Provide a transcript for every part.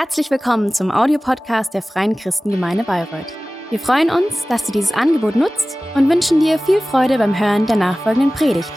Herzlich willkommen zum Audiopodcast der Freien Christengemeinde Bayreuth. Wir freuen uns, dass du dieses Angebot nutzt und wünschen dir viel Freude beim Hören der nachfolgenden Predigt.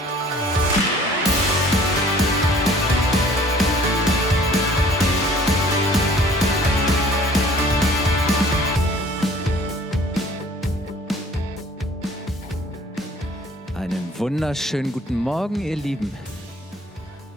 Einen wunderschönen guten Morgen, ihr Lieben.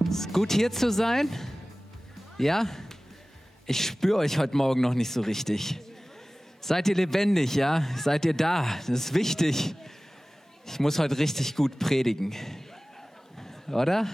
Es ist gut hier zu sein. Ja? Ich spüre euch heute Morgen noch nicht so richtig. Seid ihr lebendig, ja? Seid ihr da? Das ist wichtig. Ich muss heute richtig gut predigen. Oder?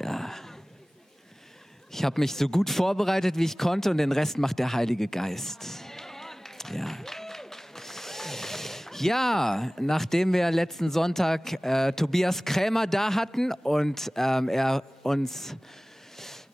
Ja. Ich habe mich so gut vorbereitet, wie ich konnte und den Rest macht der Heilige Geist. Ja. Ja, nachdem wir letzten Sonntag äh, Tobias Krämer da hatten und ähm, er uns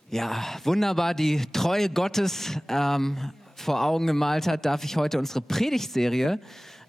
ja, wunderbar die Treue Gottes ähm, vor Augen gemalt hat, darf ich heute unsere Predigtserie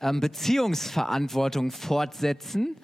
ähm, Beziehungsverantwortung fortsetzen.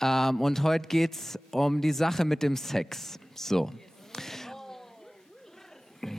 Ähm, und heute geht es um die Sache mit dem Sex. So.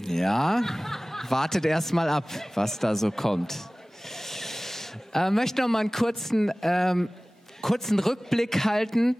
Ja, wartet erst mal ab, was da so kommt. Äh, möchte noch mal einen kurzen, ähm, kurzen Rückblick halten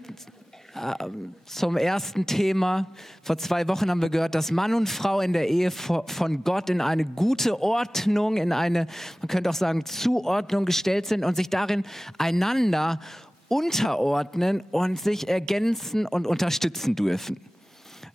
zum ersten Thema. Vor zwei Wochen haben wir gehört, dass Mann und Frau in der Ehe von Gott in eine gute Ordnung, in eine, man könnte auch sagen, Zuordnung gestellt sind und sich darin einander unterordnen und sich ergänzen und unterstützen dürfen.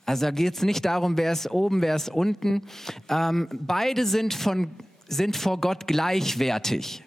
Also da geht es nicht darum, wer ist oben, wer ist unten. Ähm, beide sind, von, sind vor Gott gleichwertig.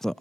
So.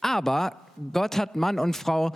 Aber Gott hat Mann und Frau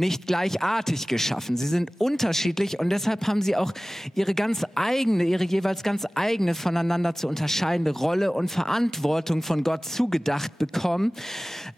nicht gleichartig geschaffen. Sie sind unterschiedlich und deshalb haben sie auch ihre ganz eigene, ihre jeweils ganz eigene voneinander zu unterscheidende Rolle und Verantwortung von Gott zugedacht bekommen.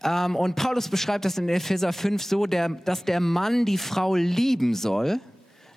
Ähm, und Paulus beschreibt das in Epheser 5 so, der, dass der Mann die Frau lieben soll.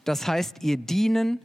Das heißt, ihr dienen,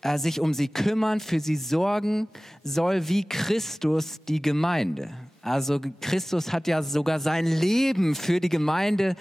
äh, sich um sie kümmern, für sie sorgen soll, wie Christus die Gemeinde. Also Christus hat ja sogar sein Leben für die Gemeinde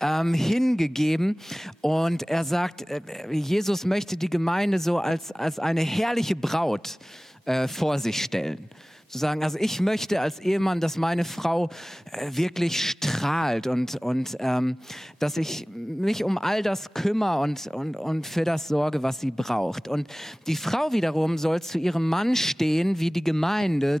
ähm, hingegeben. Und er sagt, äh, Jesus möchte die Gemeinde so als, als eine herrliche Braut äh, vor sich stellen zu sagen, also ich möchte als Ehemann, dass meine Frau äh, wirklich strahlt und, und ähm, dass ich mich um all das kümmere und, und, und für das sorge, was sie braucht. Und die Frau wiederum soll zu ihrem Mann stehen wie die Gemeinde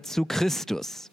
zu Christus.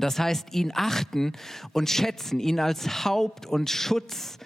Das heißt, ihn achten und schätzen, ihn als Haupt und Schutz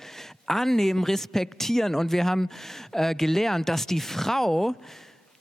annehmen, respektieren. Und wir haben äh, gelernt, dass die Frau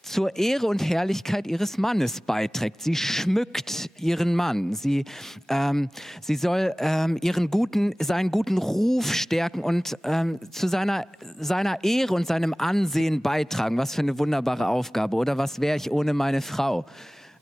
zur Ehre und Herrlichkeit ihres Mannes beiträgt. Sie schmückt ihren Mann. Sie, ähm, sie soll ähm, ihren guten, seinen guten Ruf stärken und ähm, zu seiner, seiner Ehre und seinem Ansehen beitragen. Was für eine wunderbare Aufgabe. Oder was wäre ich ohne meine Frau?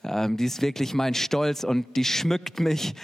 Ähm, die ist wirklich mein Stolz und die schmückt mich.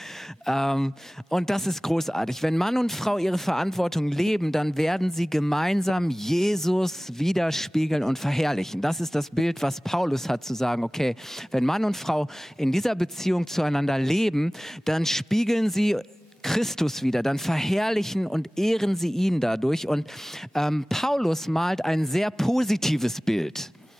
Ähm, und das ist großartig. Wenn Mann und Frau ihre Verantwortung leben, dann werden sie gemeinsam Jesus widerspiegeln und verherrlichen. Das ist das Bild, was Paulus hat zu sagen, okay, wenn Mann und Frau in dieser Beziehung zueinander leben, dann spiegeln sie Christus wieder, dann verherrlichen und ehren sie ihn dadurch. Und ähm, Paulus malt ein sehr positives Bild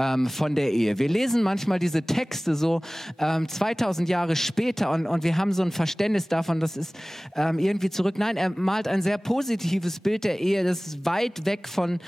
ähm, von der Ehe. Wir lesen manchmal diese Texte so ähm, 2000 Jahre später und, und wir haben so ein Verständnis davon, das ist ähm, irgendwie zurück. Nein, er malt ein sehr positives Bild der Ehe, das ist weit weg von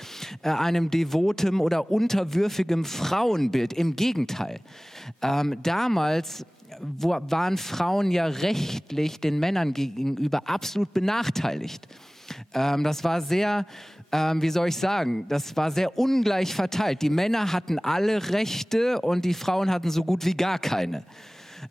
äh, einem devotem oder unterwürfigem Frauenbild. Im Gegenteil. Ähm, damals wo, waren Frauen ja rechtlich den Männern gegenüber absolut benachteiligt. Ähm, das war sehr ähm, wie soll ich sagen, das war sehr ungleich verteilt. Die Männer hatten alle Rechte und die Frauen hatten so gut wie gar keine.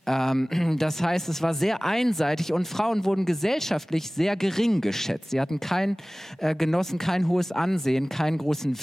Ähm, das heißt, es war sehr einseitig und Frauen wurden gesellschaftlich sehr gering geschätzt. Sie hatten kein, äh, genossen kein hohes Ansehen, keinen großen,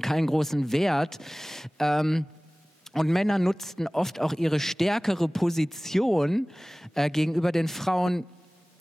keinen großen Wert. Ähm, und Männer nutzten oft auch ihre stärkere Position äh, gegenüber den Frauen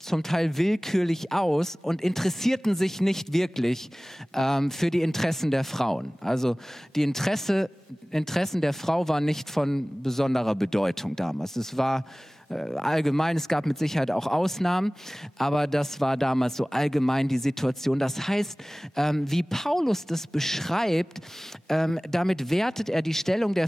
zum Teil willkürlich aus und interessierten sich nicht wirklich ähm, für die Interessen der Frauen. Also die Interesse, Interessen der Frau waren nicht von besonderer Bedeutung damals. Es war äh, allgemein, es gab mit Sicherheit auch Ausnahmen, aber das war damals so allgemein die Situation. Das heißt, ähm, wie Paulus das beschreibt, ähm, damit wertet er die Stellung der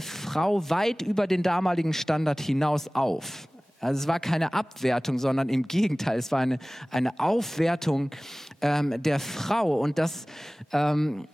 Frau weit über den damaligen Standard hinaus auf. Also es war keine Abwertung, sondern im Gegenteil, es war eine, eine Aufwertung ähm, der Frau. Und, das, ähm,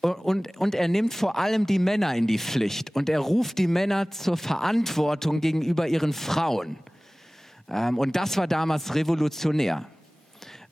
und, und er nimmt vor allem die Männer in die Pflicht und er ruft die Männer zur Verantwortung gegenüber ihren Frauen. Ähm, und das war damals revolutionär,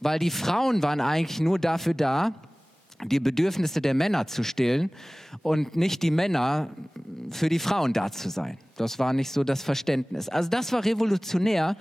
weil die Frauen waren eigentlich nur dafür da, die Bedürfnisse der Männer zu stillen und nicht die Männer für die Frauen da zu sein. Das war nicht so das Verständnis. Also das war revolutionär.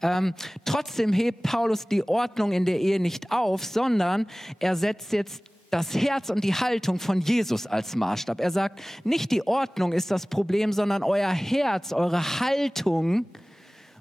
Ähm, trotzdem hebt Paulus die Ordnung in der Ehe nicht auf, sondern er setzt jetzt das Herz und die Haltung von Jesus als Maßstab. Er sagt, nicht die Ordnung ist das Problem, sondern euer Herz, eure Haltung,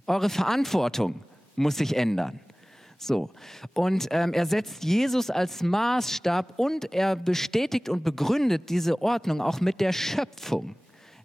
eure Verantwortung muss sich ändern. So. Und ähm, er setzt Jesus als Maßstab und er bestätigt und begründet diese Ordnung auch mit der Schöpfung.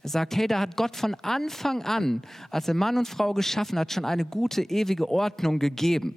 Er sagt, hey, da hat Gott von Anfang an, als er Mann und Frau geschaffen hat, schon eine gute, ewige Ordnung gegeben.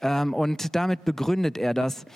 Ähm, und damit begründet er das.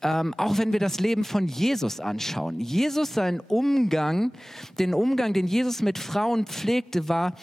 Ähm, auch wenn wir das Leben von Jesus anschauen. Jesus, sein Umgang, den Umgang, den Jesus mit Frauen pflegte, war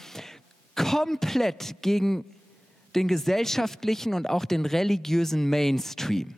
komplett gegen den gesellschaftlichen und auch den religiösen Mainstream.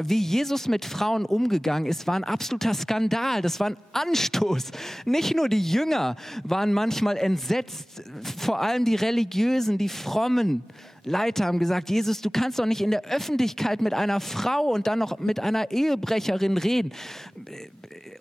Wie Jesus mit Frauen umgegangen ist, war ein absoluter Skandal. Das war ein Anstoß. Nicht nur die Jünger waren manchmal entsetzt, vor allem die religiösen, die frommen Leiter haben gesagt, Jesus, du kannst doch nicht in der Öffentlichkeit mit einer Frau und dann noch mit einer Ehebrecherin reden.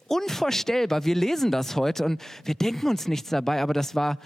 Unvorstellbar. Wir lesen das heute und wir denken uns nichts dabei, aber das war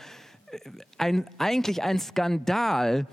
ein, eigentlich ein Skandal,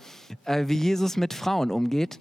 äh, wie Jesus mit Frauen umgeht.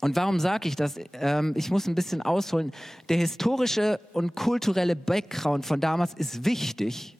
Und warum sage ich das? Ähm, ich muss ein bisschen ausholen. Der historische und kulturelle Background von damals ist wichtig,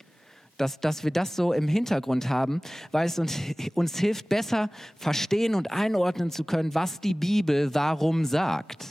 dass, dass wir das so im Hintergrund haben, weil es uns, uns hilft, besser verstehen und einordnen zu können, was die Bibel warum sagt.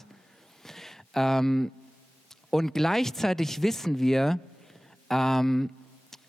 Ähm, und gleichzeitig wissen wir, ähm,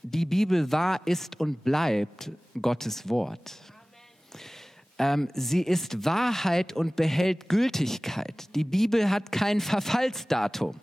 die Bibel war, ist und bleibt Gottes Wort. Ähm, sie ist Wahrheit und behält Gültigkeit. Die Bibel hat kein Verfallsdatum.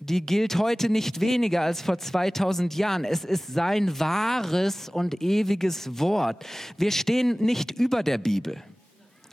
Die gilt heute nicht weniger als vor 2000 Jahren. Es ist sein wahres und ewiges Wort. Wir stehen nicht über der Bibel.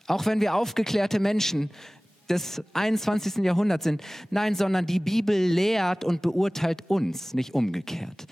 Auch wenn wir aufgeklärte Menschen des 21. Jahrhunderts sind. Nein, sondern die Bibel lehrt und beurteilt uns, nicht umgekehrt.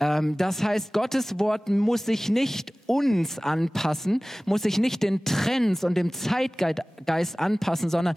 Ähm, das heißt, Gottes Wort muss sich nicht uns anpassen, muss sich nicht den Trends und dem Zeitgeist anpassen, sondern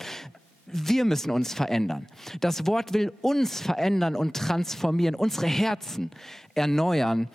wir müssen uns verändern. Das Wort will uns verändern und transformieren, unsere Herzen erneuern.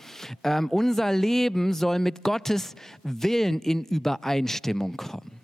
Ähm, unser Leben soll mit Gottes Willen in Übereinstimmung kommen.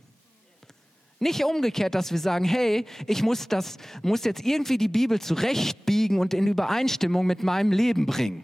Nicht umgekehrt, dass wir sagen, hey, ich muss, das, muss jetzt irgendwie die Bibel zurechtbiegen und in Übereinstimmung mit meinem Leben bringen.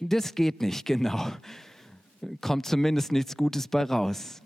Das geht nicht, genau. Kommt zumindest nichts Gutes bei raus.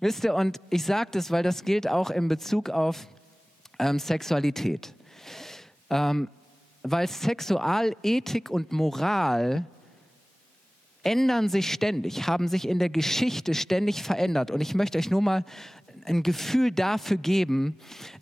Wisst ihr, und ich sage das, weil das gilt auch in Bezug auf ähm, Sexualität. Ähm, weil Sexualethik und Moral ändern sich ständig, haben sich in der Geschichte ständig verändert. Und ich möchte euch nur mal ein Gefühl dafür geben,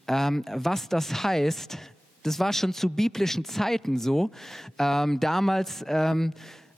ähm, was das heißt. Das war schon zu biblischen Zeiten so. Ähm, damals ähm,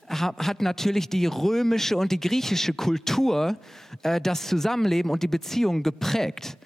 hat natürlich die römische und die griechische Kultur äh, das Zusammenleben und die Beziehungen geprägt.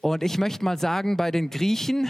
Und ich möchte mal sagen, bei den Griechen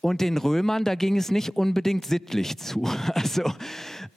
und den Römern, da ging es nicht unbedingt sittlich zu. Also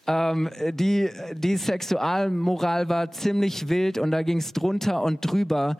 ähm, die, die Sexualmoral war ziemlich wild und da ging es drunter und drüber.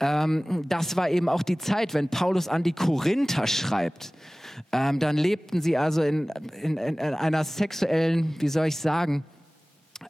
Ähm, das war eben auch die Zeit, wenn Paulus an die Korinther schreibt. Ähm, dann lebten sie also in, in, in, einer sexuellen, wie soll ich sagen,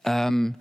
ähm,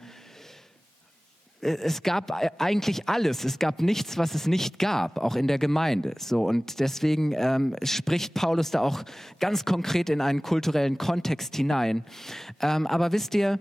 es gab eigentlich alles. Es gab nichts, was es nicht gab, auch in der Gemeinde. So und deswegen ähm, spricht Paulus da auch ganz konkret in einen kulturellen Kontext hinein. Ähm, aber wisst ihr,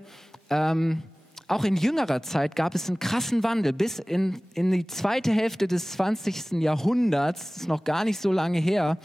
ähm, auch in jüngerer Zeit gab es einen krassen Wandel. Bis in, in die zweite Hälfte des 20. Jahrhunderts, das ist noch gar nicht so lange her,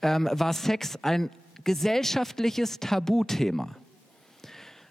ähm, war Sex ein gesellschaftliches Tabuthema.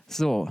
So,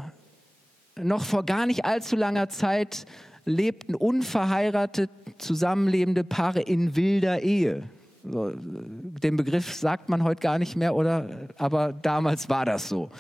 noch vor gar nicht allzu langer Zeit lebten unverheiratet zusammenlebende Paare in wilder Ehe. Den Begriff sagt man heute gar nicht mehr, oder? Aber damals war das so.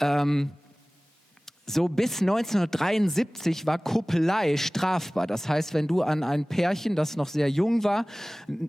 Ähm, so bis 1973 war Kuppelei strafbar. Das heißt, wenn du an ein Pärchen, das noch sehr jung war,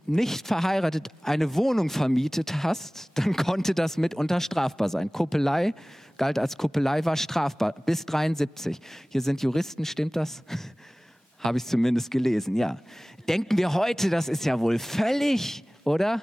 nicht verheiratet, eine Wohnung vermietet hast, dann konnte das mitunter strafbar sein. Kuppelei galt als Kuppelei, war strafbar bis 73. Hier sind Juristen, stimmt das? Habe ich zumindest gelesen, ja. Denken wir heute, das ist ja wohl völlig, oder?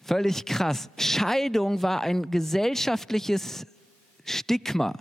Völlig krass. Scheidung war ein gesellschaftliches Stigma.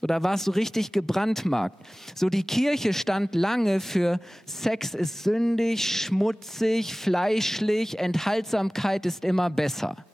So, da warst du richtig gebrandmarkt. So, die Kirche stand lange für Sex ist sündig, schmutzig, fleischlich, Enthaltsamkeit ist immer besser.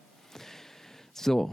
So.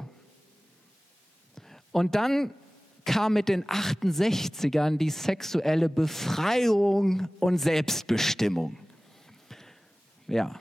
Und dann kam mit den 68ern die sexuelle Befreiung und Selbstbestimmung. Ja.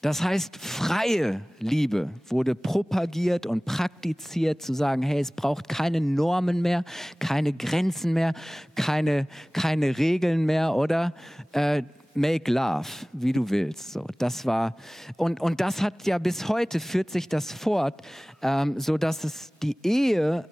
Das heißt, freie Liebe wurde propagiert und praktiziert, zu sagen, hey, es braucht keine Normen mehr, keine Grenzen mehr, keine, keine Regeln mehr, oder? Äh, make love, wie du willst. So, das war, und, und das hat ja bis heute, führt sich das fort, ähm, so dass es die Ehe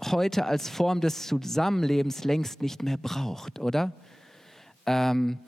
heute als Form des Zusammenlebens längst nicht mehr braucht, oder? Ähm,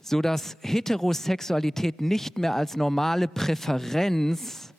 so dass Heterosexualität nicht mehr als normale Präferenz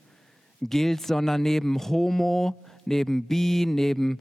gilt, sondern neben Homo, neben Bi, neben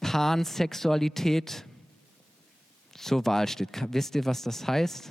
Pansexualität zur Wahl steht. Wisst ihr, was das heißt?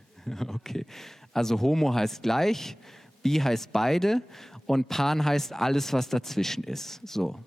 okay. Also Homo heißt gleich, Bi heißt beide und Pan heißt alles, was dazwischen ist. So,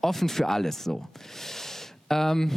offen für alles so. Ähm,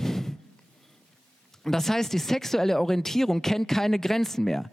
das heißt, die sexuelle Orientierung kennt keine Grenzen mehr.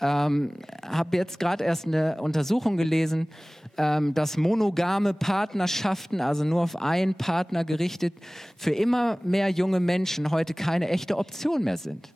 Ähm, habe jetzt gerade erst eine Untersuchung gelesen, ähm, dass monogame Partnerschaften, also nur auf einen Partner gerichtet, für immer mehr junge Menschen heute keine echte Option mehr sind.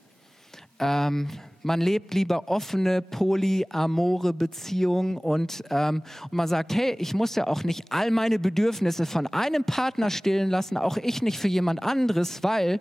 Ähm, man lebt lieber offene, polyamore Beziehungen und, ähm, und man sagt, hey, ich muss ja auch nicht all meine Bedürfnisse von einem Partner stillen lassen, auch ich nicht für jemand anderes, weil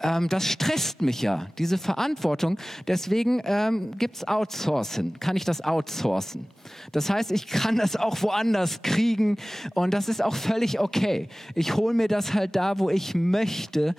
ähm, das stresst mich ja, diese Verantwortung. Deswegen ähm, es Outsourcen, kann ich das outsourcen. Das heißt, ich kann das auch woanders kriegen und das ist auch völlig okay. Ich hole mir das halt da, wo ich möchte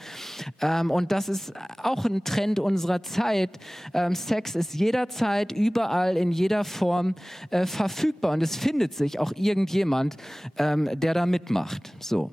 ähm, und das ist auch ein Trend unserer Zeit. Ähm, Sex ist jederzeit, überall, in jeder Form äh, verfügbar und es findet sich auch irgendjemand, ähm, der da mitmacht. So.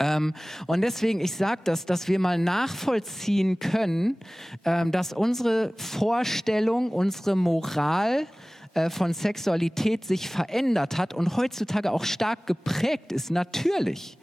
Ähm, und deswegen, ich sage das, dass wir mal nachvollziehen können, ähm, dass unsere Vorstellung, unsere Moral äh, von Sexualität sich verändert hat und heutzutage auch stark geprägt ist, natürlich,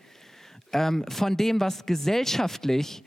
ähm, von dem, was gesellschaftlich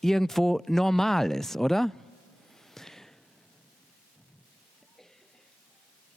irgendwo normal ist, oder?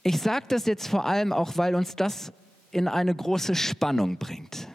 Ich sage das jetzt vor allem auch, weil uns das in eine große Spannung bringt.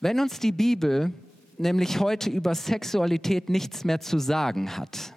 Wenn uns die Bibel nämlich heute über Sexualität nichts mehr zu sagen hat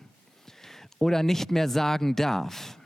oder nicht mehr sagen darf,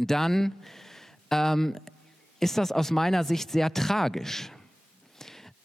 dann ähm, ist das aus meiner Sicht sehr tragisch,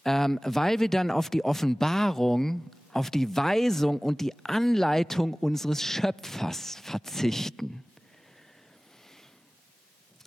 ähm, weil wir dann auf die Offenbarung, auf die Weisung und die Anleitung unseres Schöpfers verzichten.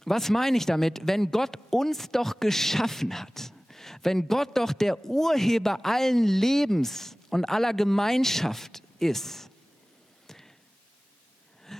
Was meine ich damit? Wenn Gott uns doch geschaffen hat, wenn Gott doch der Urheber allen Lebens und aller Gemeinschaft ist,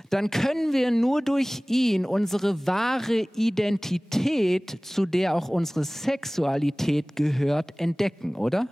dann können wir nur durch ihn unsere wahre Identität, zu der auch unsere Sexualität gehört, entdecken, oder?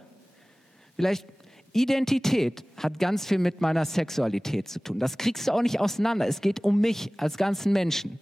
Vielleicht Identität hat ganz viel mit meiner Sexualität zu tun. Das kriegst du auch nicht auseinander. Es geht um mich als ganzen Menschen.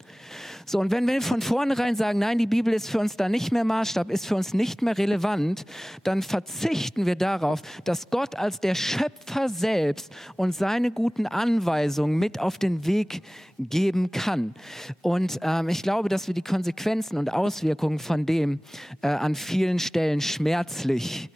So, und wenn wir von vornherein sagen, nein, die Bibel ist für uns da nicht mehr Maßstab, ist für uns nicht mehr relevant, dann verzichten wir darauf, dass Gott als der Schöpfer selbst uns seine guten Anweisungen mit auf den Weg geben kann. Und ähm, ich glaube, dass wir die Konsequenzen und Auswirkungen von dem äh, an vielen Stellen schmerzlich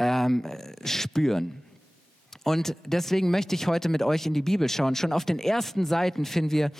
ähm, spüren. Und deswegen möchte ich heute mit euch in die Bibel schauen. Schon auf den ersten Seiten finden wir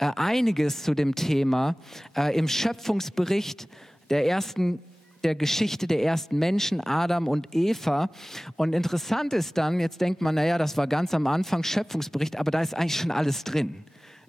äh, einiges zu dem Thema äh, im Schöpfungsbericht der ersten der Geschichte der ersten Menschen, Adam und Eva. Und interessant ist dann, jetzt denkt man, naja, das war ganz am Anfang Schöpfungsbericht, aber da ist eigentlich schon alles drin.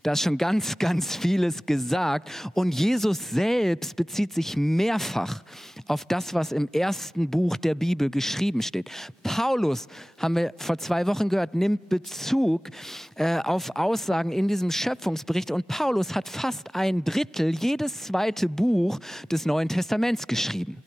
Da ist schon ganz, ganz vieles gesagt. Und Jesus selbst bezieht sich mehrfach auf das, was im ersten Buch der Bibel geschrieben steht. Paulus, haben wir vor zwei Wochen gehört, nimmt Bezug äh, auf Aussagen in diesem Schöpfungsbericht. Und Paulus hat fast ein Drittel jedes zweite Buch des Neuen Testaments geschrieben.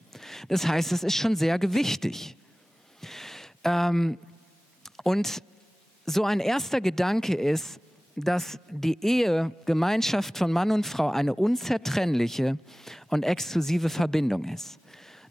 Das heißt, es ist schon sehr gewichtig. Ähm, und so ein erster Gedanke ist, dass die Ehe, Gemeinschaft von Mann und Frau eine unzertrennliche und exklusive Verbindung ist.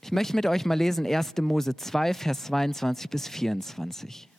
Ich möchte mit euch mal lesen 1. Mose 2, Vers 22 bis 24.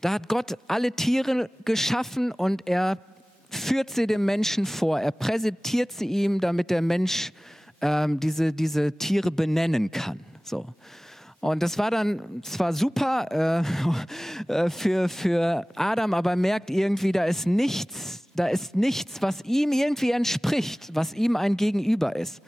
Da hat Gott alle Tiere geschaffen und er führt sie dem Menschen vor. Er präsentiert sie ihm, damit der Mensch ähm, diese, diese Tiere benennen kann. So. Und das war dann zwar super äh, äh, für, für Adam, aber merkt irgendwie, da ist nichts, da ist nichts, was ihm irgendwie entspricht, was ihm ein Gegenüber ist.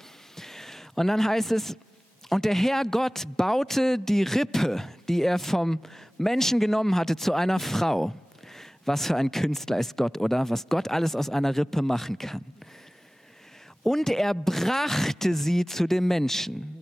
Und dann heißt es, und der Herr Gott baute die Rippe, die er vom Menschen genommen hatte, zu einer Frau. Was für ein Künstler ist Gott, oder? Was Gott alles aus einer Rippe machen kann. Und er brachte sie zu dem Menschen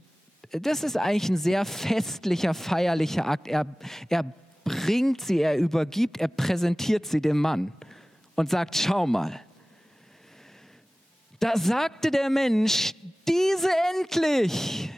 das ist eigentlich ein sehr festlicher, feierlicher Akt. Er, er bringt sie, er übergibt, er präsentiert sie dem Mann und sagt, schau mal. Da sagte der Mensch, diese endlich,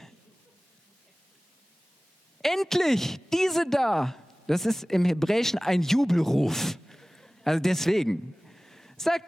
endlich, diese da. Das ist im Hebräischen ein Jubelruf. Also deswegen. Sagt,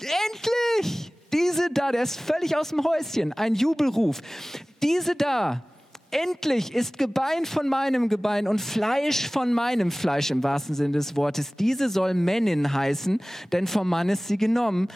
endlich, diese da, der ist völlig aus dem Häuschen, ein Jubelruf. Diese da, endlich ist Gebein von meinem Gebein und Fleisch von meinem Fleisch im wahrsten Sinne des Wortes. Diese soll Männin heißen, denn vom Mann ist sie genommen.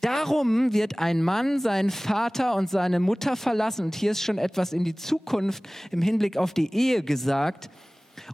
Darum wird ein Mann seinen Vater und seine Mutter verlassen, und hier ist schon etwas in die Zukunft im Hinblick auf die Ehe gesagt,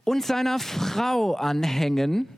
und seiner Frau anhängen,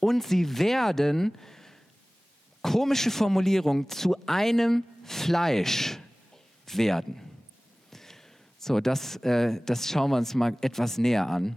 und sie werden komische Formulierung, zu einem Fleisch werden. So, das, äh, das schauen wir uns mal etwas näher an.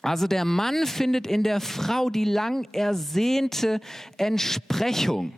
Also der Mann findet in der Frau die lang ersehnte Entsprechung.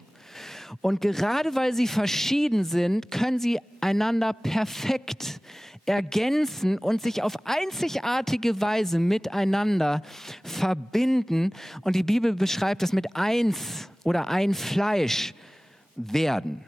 Und gerade weil sie verschieden sind, können sie einander perfekt ergänzen und sich auf einzigartige Weise miteinander verbinden. Und die Bibel beschreibt es mit eins oder ein Fleisch werden.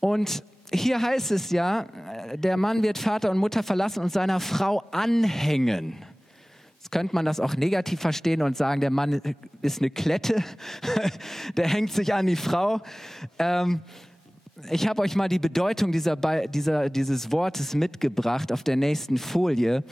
Und hier heißt es ja, der Mann wird Vater und Mutter verlassen und seiner Frau anhängen. Jetzt könnte man das auch negativ verstehen und sagen, der Mann ist eine Klette, der hängt sich an die Frau. Ähm, ich habe euch mal die Bedeutung dieser, dieser, dieses Wortes mitgebracht auf der nächsten Folie.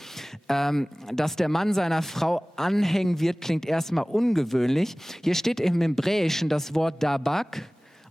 Ähm, dass der Mann seiner Frau anhängen wird, klingt erstmal ungewöhnlich. Hier steht im Hebräischen das Wort Dabak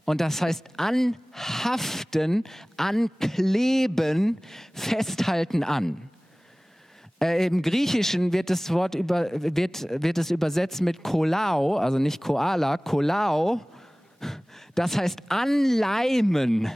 und das heißt anhaften, ankleben, festhalten an. Äh, Im Griechischen wird das Wort über, wird, wird es übersetzt mit kolao, also nicht koala, kolao das heißt anleimen.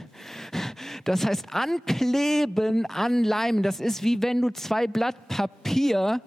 Das heißt ankleben, anleimen. Das ist wie wenn du zwei Blatt Papier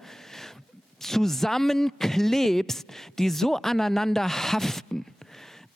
zusammenklebst, die so aneinander haften,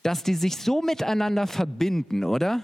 dass die sich so miteinander verbinden, oder?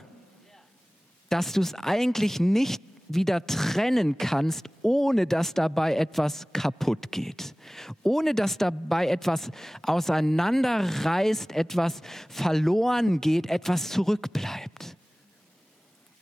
Dass du es eigentlich nicht wieder trennen kannst, ohne dass dabei etwas kaputt geht, ohne dass dabei etwas auseinanderreißt, etwas verloren geht, etwas zurückbleibt.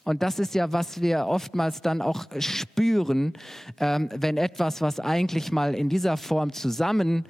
Und das ist ja, was wir oftmals dann auch spüren, ähm, wenn etwas, was eigentlich mal in dieser Form zusammen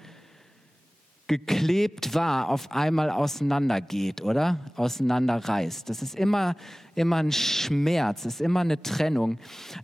geklebt war, auf einmal auseinandergeht, oder? Auseinanderreißt. Das ist immer, immer ein Schmerz, ist immer eine Trennung,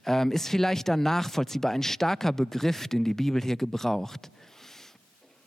ähm, ist vielleicht dann nachvollziehbar, ein starker Begriff, den die Bibel hier gebraucht.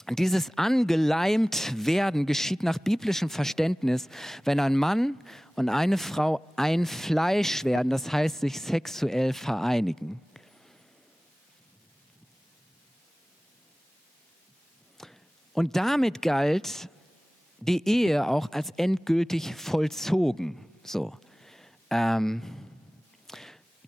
Dieses angeleimt werden geschieht nach biblischem Verständnis, wenn ein Mann und eine Frau ein Fleisch werden, das heißt sich sexuell vereinigen. Und damit galt die Ehe auch als endgültig vollzogen. So. Ähm,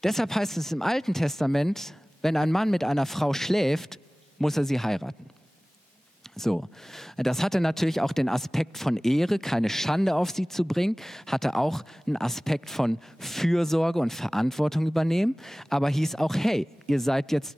deshalb heißt es im Alten Testament, wenn ein Mann mit einer Frau schläft, muss er sie heiraten. So, das hatte natürlich auch den Aspekt von Ehre, keine Schande auf sie zu bringen, hatte auch einen Aspekt von Fürsorge und Verantwortung übernehmen, aber hieß auch, hey, ihr seid jetzt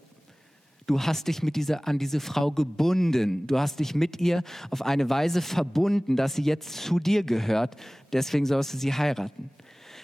Du hast dich mit dieser, an diese Frau gebunden. Du hast dich mit ihr auf eine Weise verbunden, dass sie jetzt zu dir gehört. Deswegen sollst du sie heiraten.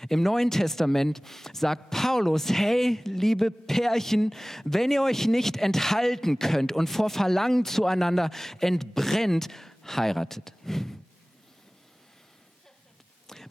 Im Neuen Testament sagt Paulus, hey, liebe Pärchen, wenn ihr euch nicht enthalten könnt und vor Verlangen zueinander entbrennt, heiratet.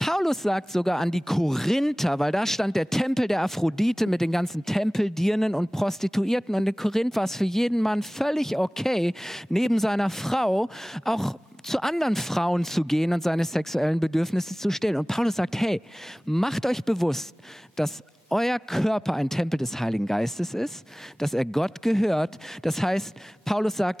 Paulus sagt sogar an die Korinther, weil da stand der Tempel der Aphrodite mit den ganzen Tempeldirnen und Prostituierten. Und in Korinth war es für jeden Mann völlig okay, neben seiner Frau auch zu anderen Frauen zu gehen und seine sexuellen Bedürfnisse zu stillen. Und Paulus sagt, hey, macht euch bewusst, dass euer Körper ein Tempel des Heiligen Geistes ist, dass er Gott gehört. Das heißt, Paulus sagt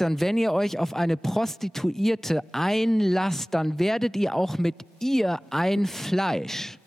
dann, wenn ihr euch auf eine Prostituierte einlasst, dann werdet ihr auch mit ihr ein Fleisch.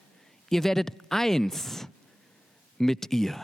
Ihr werdet eins mit ihr.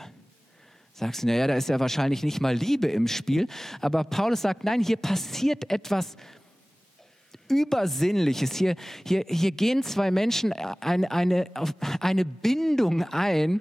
Sagst du, naja, da ist ja wahrscheinlich nicht mal Liebe im Spiel. Aber Paulus sagt, nein, hier passiert etwas Übersinnliches. Hier, hier, hier gehen zwei Menschen eine, eine, eine Bindung ein,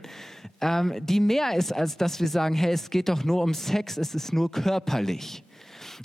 ähm, die mehr ist, als dass wir sagen, hey, es geht doch nur um Sex, es ist nur körperlich.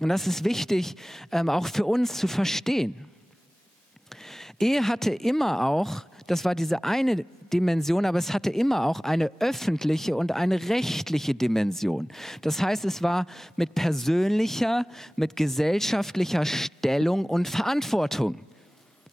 Und das ist wichtig, ähm, auch für uns zu verstehen. Ehe hatte immer auch, das war diese eine Dimension, aber es hatte immer auch eine öffentliche und eine rechtliche Dimension. Das heißt, es war mit persönlicher, mit gesellschaftlicher Stellung und Verantwortung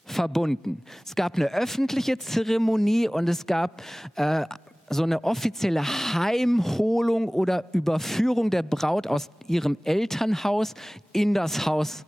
verbunden. Es gab eine öffentliche Zeremonie und es gab äh, so eine offizielle Heimholung oder Überführung der Braut aus ihrem Elternhaus in das Haus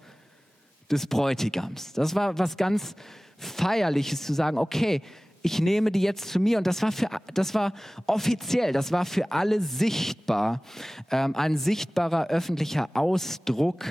des Bräutigams. Das war was ganz Feierliches zu sagen, okay, ich nehme die jetzt zu mir. Und das war, für, das war offiziell, das war für alle sichtbar, ähm, ein sichtbarer öffentlicher Ausdruck.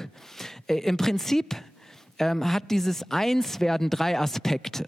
Äh, Im Prinzip ähm, hat dieses Einswerden drei Aspekte.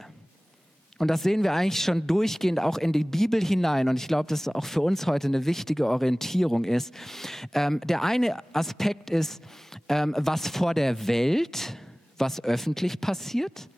Und das sehen wir eigentlich schon durchgehend auch in die Bibel hinein. Und ich glaube, dass auch für uns heute eine wichtige Orientierung ist. Ähm, der eine Aspekt ist, ähm, was vor der Welt, was öffentlich passiert.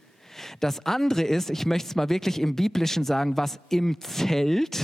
Das andere ist, ich möchte es mal wirklich im Biblischen sagen, was im Zelt,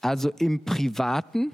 also im Privaten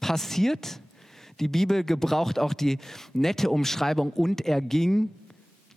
passiert. Die Bibel gebraucht auch die nette Umschreibung und er ging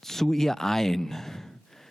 zu ihr ein.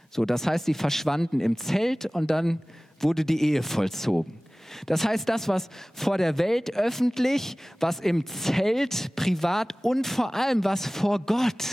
So, das heißt, sie verschwanden im Zelt und dann wurde die Ehe vollzogen. Das heißt, das, was vor der Welt öffentlich, was im Zelt privat und vor allem was vor Gott,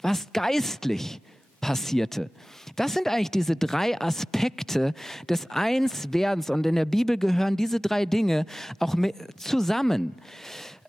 was geistlich passierte. Das sind eigentlich diese drei Aspekte des Einswerdens und in der Bibel gehören diese drei Dinge auch zusammen.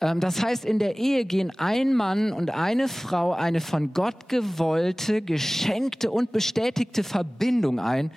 Ähm, das heißt, in der Ehe gehen ein Mann und eine Frau eine von Gott gewollte, geschenkte und bestätigte Verbindung ein.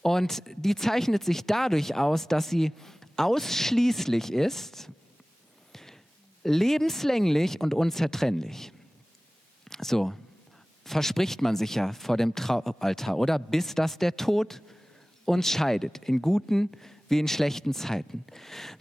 Und die zeichnet sich dadurch aus, dass sie ausschließlich ist, lebenslänglich und unzertrennlich. So, verspricht man sich ja vor dem Traualtar, oder? Bis dass der Tod uns scheidet, in guten wie in schlechten Zeiten.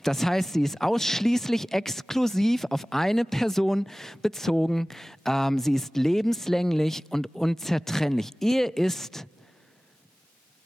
Das heißt, sie ist ausschließlich exklusiv auf eine Person bezogen. Ähm, sie ist lebenslänglich und unzertrennlich. Ehe ist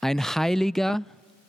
ein heiliger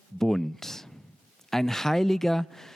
Bund. Ein heiliger Bund.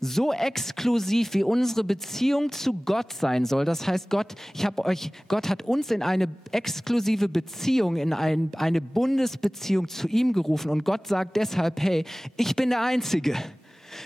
So exklusiv wie unsere Beziehung zu Gott sein soll. Das heißt, Gott, ich habe euch, Gott hat uns in eine exklusive Beziehung, in ein, eine Bundesbeziehung zu ihm gerufen. Und Gott sagt deshalb, hey, ich bin der Einzige.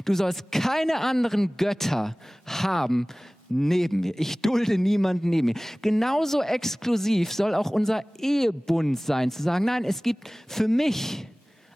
Du sollst keine anderen Götter haben neben mir. Ich dulde niemanden neben mir. Genauso exklusiv soll auch unser Ehebund sein, zu sagen, nein, es gibt für mich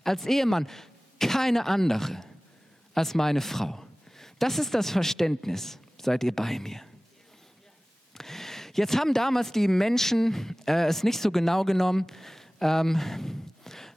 als Ehemann keine andere als meine Frau. Das ist das Verständnis. Seid ihr bei mir? Jetzt haben damals die Menschen äh, es nicht so genau genommen, ähm,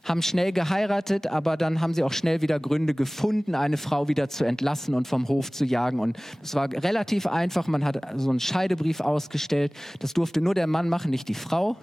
haben schnell geheiratet, aber dann haben sie auch schnell wieder Gründe gefunden, eine Frau wieder zu entlassen und vom Hof zu jagen. Und es war relativ einfach. Man hat so einen Scheidebrief ausgestellt. Das durfte nur der Mann machen, nicht die Frau.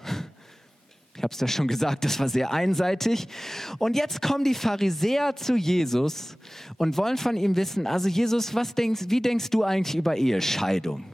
Ich habe es ja schon gesagt, das war sehr einseitig. Und jetzt kommen die Pharisäer zu Jesus und wollen von ihm wissen, also Jesus, was denkst, wie denkst du eigentlich über Ehescheidung?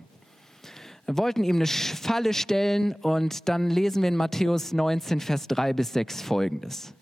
Wir wollten ihm eine Falle stellen und dann lesen wir in Matthäus 19, Vers 3 bis 6 folgendes.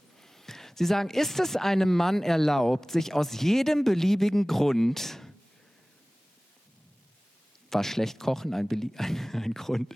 Sie sagen, ist es einem Mann erlaubt, sich aus jedem beliebigen Grund, war schlecht kochen ein, ein, ein Grund,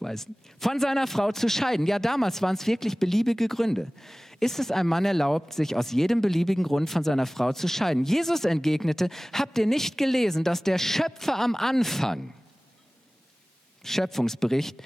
weiß von seiner Frau zu scheiden. Ja, damals waren es wirklich beliebige Gründe. Ist es einem Mann erlaubt, sich aus jedem beliebigen Grund von seiner Frau zu scheiden? Jesus entgegnete, habt ihr nicht gelesen, dass der Schöpfer am Anfang, Schöpfungsbericht,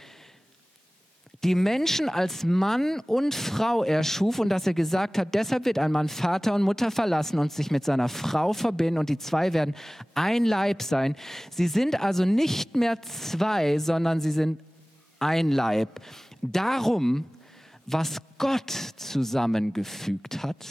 die Menschen als Mann und Frau erschuf und dass er gesagt hat, deshalb wird ein Mann Vater und Mutter verlassen und sich mit seiner Frau verbinden und die zwei werden ein Leib sein. Sie sind also nicht mehr zwei, sondern sie sind ein Leib. Darum, was Gott zusammengefügt hat,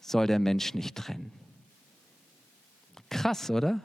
soll der Mensch nicht trennen. Krass, oder?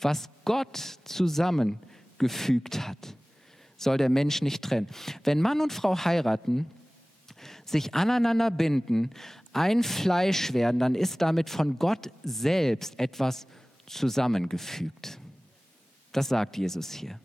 Was Gott zusammengefügt hat, soll der Mensch nicht trennen. Wenn Mann und Frau heiraten, sich aneinander binden, ein Fleisch werden, dann ist damit von Gott selbst etwas zusammengefügt. Das sagt Jesus hier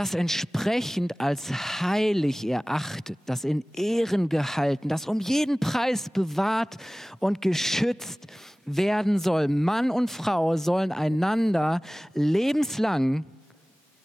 das entsprechend als heilig erachtet, das in Ehren gehalten, das um jeden Preis bewahrt und geschützt werden soll. Mann und Frau sollen einander lebenslang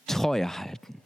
Treue halten.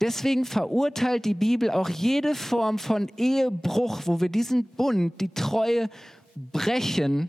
Deswegen verurteilt die Bibel auch jede Form von Ehebruch, wo wir diesen Bund, die Treue brechen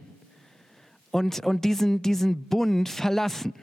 und, und diesen, diesen Bund verlassen.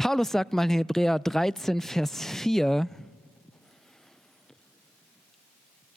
Paulus sagt mal in Hebräer 13, Vers 4,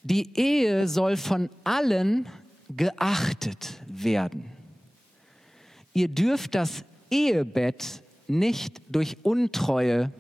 die Ehe soll von allen geachtet werden. Ihr dürft das Ehebett nicht durch Untreue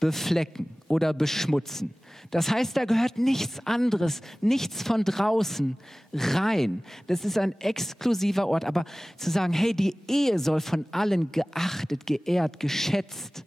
beflecken oder beschmutzen. Das heißt, da gehört nichts anderes, nichts von draußen rein. Das ist ein exklusiver Ort. Aber zu sagen, hey, die Ehe soll von allen geachtet, geehrt, geschätzt,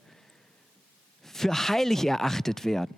für heilig erachtet werden.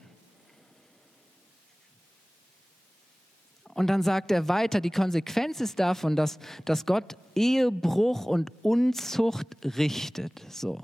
Und dann sagt er weiter, die Konsequenz ist davon, dass, dass Gott Ehebruch und Unzucht richtet. So.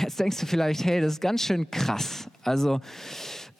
Jetzt denkst du vielleicht, hey, das ist ganz schön krass. Also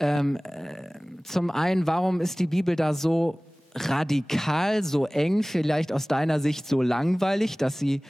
ähm, äh, zum einen, warum ist die Bibel da so radikal, so eng, vielleicht aus deiner Sicht so langweilig, dass sie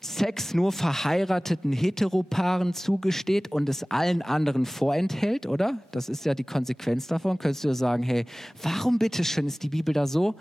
Sex nur verheirateten Heteropaaren zugesteht und es allen anderen vorenthält, oder? Das ist ja die Konsequenz davon. Könntest du sagen, hey, warum bitteschön ist die Bibel da so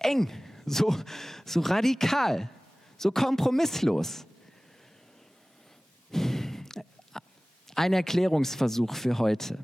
eng, so, so radikal, so kompromisslos? Ein Erklärungsversuch für heute.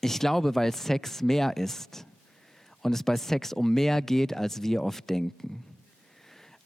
Ich glaube, weil Sex mehr ist und es bei Sex um mehr geht, als wir oft denken.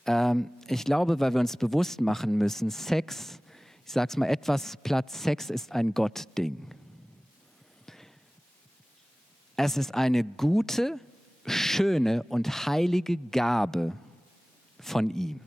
Ähm, ich glaube, weil wir uns bewusst machen müssen, Sex, ich sage es mal etwas platt, Sex ist ein Gottding. Es ist eine gute, schöne und heilige Gabe von ihm.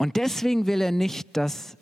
Und deswegen will er nicht, dass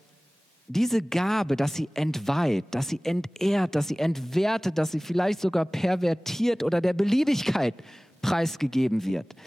diese Gabe, dass sie entweiht, dass sie entehrt, dass sie entwertet, dass sie vielleicht sogar pervertiert oder der Beliebigkeit preisgegeben wird.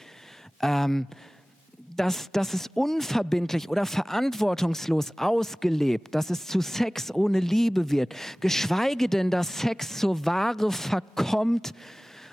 Ähm, dass, dass es unverbindlich oder verantwortungslos ausgelebt, dass es zu Sex ohne Liebe wird, geschweige denn, dass Sex zur Ware verkommt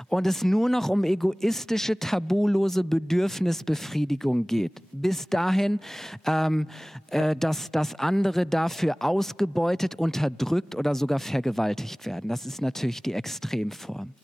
und es nur noch um egoistische, tabulose Bedürfnisbefriedigung geht. Bis dahin, ähm, äh, dass, dass andere dafür ausgebeutet, unterdrückt oder sogar vergewaltigt werden. Das ist natürlich die Extremform.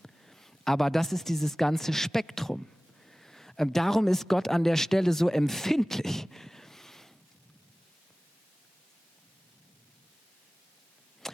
Aber das ist dieses ganze Spektrum. Ähm, darum ist Gott an der Stelle so empfindlich.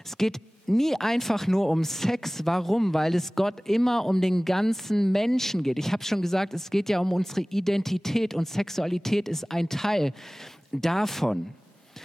Es geht nie einfach nur um Sex. Warum? Weil es Gott immer um den ganzen Menschen geht. Ich habe schon gesagt, es geht ja um unsere Identität und Sexualität ist ein Teil davon.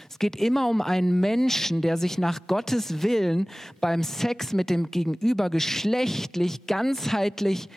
Es geht immer um einen Menschen, der sich nach Gottes Willen beim Sex mit dem Gegenüber geschlechtlich, ganzheitlich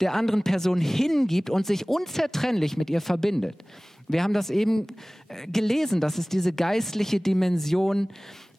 der anderen Person hingibt und sich unzertrennlich mit ihr verbindet. Wir haben das eben äh, gelesen, dass es diese geistliche Dimension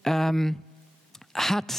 ähm, hat.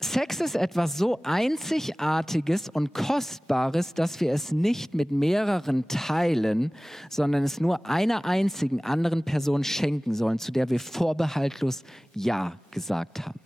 Sex ist etwas so Einzigartiges und Kostbares, dass wir es nicht mit mehreren teilen, sondern es nur einer einzigen anderen Person schenken sollen, zu der wir vorbehaltlos Ja gesagt haben.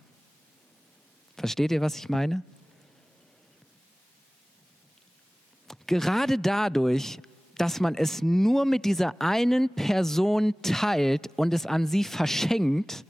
Versteht ihr, was ich meine? Gerade dadurch, dass man es nur mit dieser einen Person teilt und es an sie verschenkt,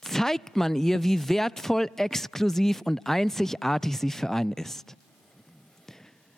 zeigt man ihr, wie wertvoll, exklusiv und einzigartig sie für einen ist.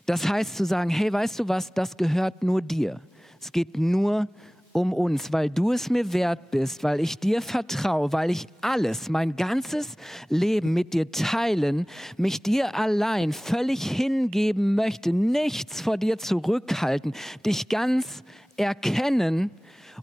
Das heißt zu sagen, hey, weißt du was, das gehört nur dir. Es geht nur um uns, weil du es mir wert bist, weil ich dir vertraue, weil ich alles, mein ganzes Leben mit dir teilen, mich dir allein völlig hingeben möchte, nichts vor dir zurückhalten, dich ganz erkennen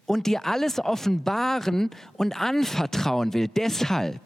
und dir alles offenbaren und anvertrauen will. Deshalb,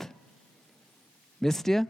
wisst ihr?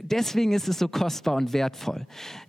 Deswegen ist es so kostbar und wertvoll.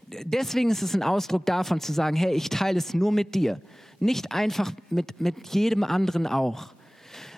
Deswegen ist es ein Ausdruck davon zu sagen, hey, ich teile es nur mit dir, nicht einfach mit, mit jedem anderen auch.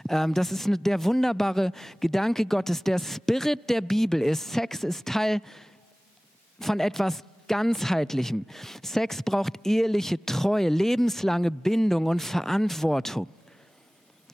Ähm, das ist der wunderbare Gedanke Gottes. Der Spirit der Bibel ist, Sex ist Teil von etwas ganzheitlichem. Sex braucht eheliche Treue, lebenslange Bindung und Verantwortung.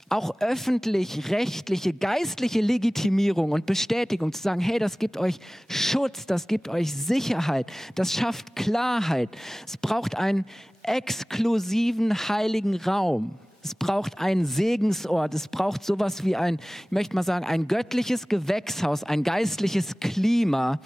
Auch öffentlich, rechtliche, geistliche Legitimierung und Bestätigung zu sagen, hey, das gibt euch Schutz, das gibt euch Sicherheit, das schafft Klarheit. Es braucht einen exklusiven heiligen Raum. Es braucht einen Segensort. Es braucht sowas wie ein, ich möchte mal sagen, ein göttliches Gewächshaus, ein geistliches Klima.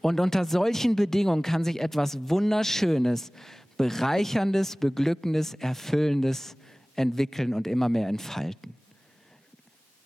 Und unter solchen Bedingungen kann sich etwas Wunderschönes, Bereicherndes, Beglückendes, Erfüllendes entwickeln und immer mehr entfalten.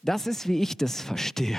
Das ist, wie ich das verstehe.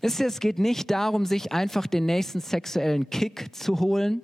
Es geht nicht darum, sich einfach den nächsten sexuellen Kick zu holen,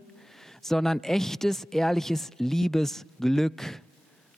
sondern echtes, ehrliches Liebesglück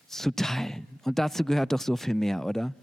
zu teilen. Und dazu gehört doch so viel mehr, oder?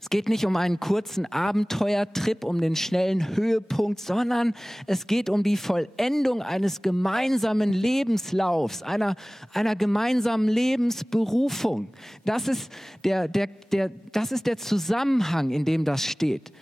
Es geht nicht um einen kurzen Abenteuertrip, um den schnellen Höhepunkt, sondern es geht um die Vollendung eines gemeinsamen Lebenslaufs, einer, einer gemeinsamen Lebensberufung. Das ist der, der, der, das ist der Zusammenhang, in dem das steht.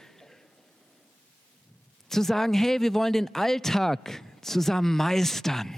Zu sagen, hey, wir wollen den Alltag zusammen meistern.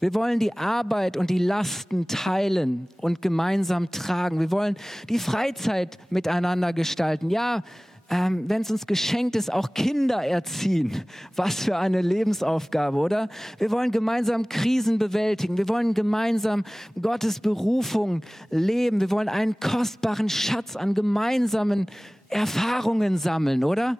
Wir wollen die Arbeit und die Lasten teilen und gemeinsam tragen. Wir wollen die Freizeit miteinander gestalten. Ja, ähm, wenn es uns geschenkt ist, auch Kinder erziehen. Was für eine Lebensaufgabe, oder? Wir wollen gemeinsam Krisen bewältigen. Wir wollen gemeinsam Gottes Berufung leben. Wir wollen einen kostbaren Schatz an gemeinsamen Erfahrungen sammeln, oder?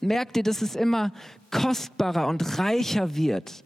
Merkt ihr, dass es immer kostbarer und reicher wird?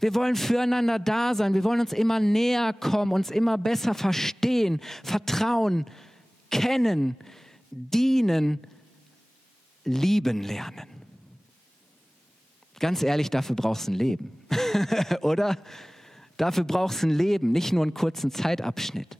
Wir wollen füreinander da sein. Wir wollen uns immer näher kommen, uns immer besser verstehen, vertrauen, kennen, dienen, lieben lernen. Ganz ehrlich, dafür brauchst du ein Leben, oder? Dafür brauchst du ein Leben, nicht nur einen kurzen Zeitabschnitt.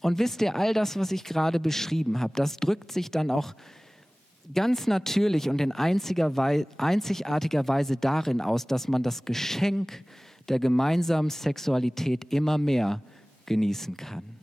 Und wisst ihr, all das, was ich gerade beschrieben habe, das drückt sich dann auch ganz natürlich und in einzigartiger Weise darin aus, dass man das Geschenk der gemeinsamen Sexualität immer mehr genießen kann.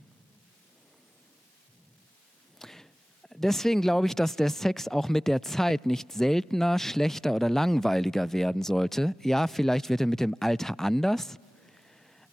deswegen glaube ich, dass der Sex auch mit der Zeit nicht seltener, schlechter oder langweiliger werden sollte. Ja, vielleicht wird er mit dem Alter anders,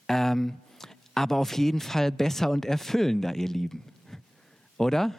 ähm, aber auf jeden Fall besser und erfüllender, ihr Lieben. Oder?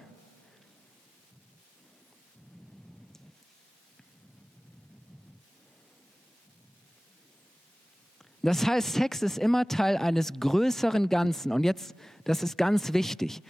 Das heißt, Sex ist immer Teil eines größeren Ganzen. Und jetzt, das ist ganz wichtig.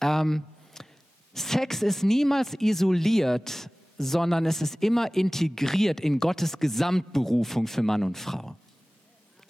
Ähm, Sex ist niemals isoliert, sondern es ist immer integriert in Gottes Gesamtberufung für Mann und Frau.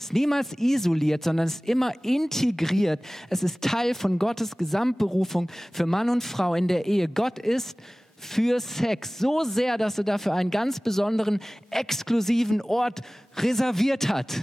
Ist niemals isoliert, sondern es ist immer integriert. Es ist Teil von Gottes Gesamtberufung für Mann und Frau in der Ehe. Gott ist für Sex so sehr, dass er dafür einen ganz besonderen, exklusiven Ort reserviert hat.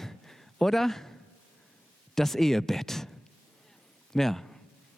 Oder das Ehebett. Ja,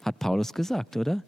hat Paulus gesagt, oder?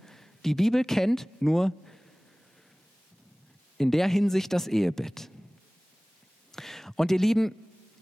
Die Bibel kennt nur in der Hinsicht das Ehebett. Und ihr Lieben,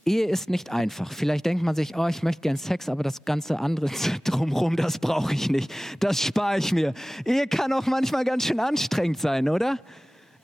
Ehe ist nicht einfach. Vielleicht denkt man sich, oh, ich möchte gern Sex, aber das ganze andere drumherum, das brauche ich nicht. Das spare ich mir. Ehe kann auch manchmal ganz schön anstrengend sein, oder?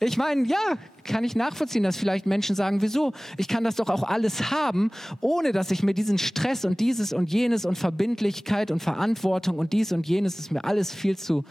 Ich meine, ja, kann ich nachvollziehen, dass vielleicht Menschen sagen, wieso? Ich kann das doch auch alles haben, ohne dass ich mir diesen Stress und dieses und jenes und Verbindlichkeit und Verantwortung und dies und jenes ist mir alles viel zu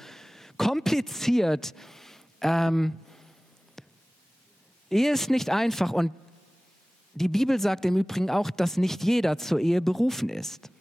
kompliziert. Ähm, Ehe ist nicht einfach und die Bibel sagt im Übrigen auch, dass nicht jeder zur Ehe berufen ist.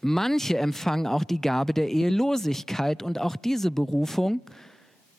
Manche empfangen auch die Gabe der Ehelosigkeit und auch diese Berufung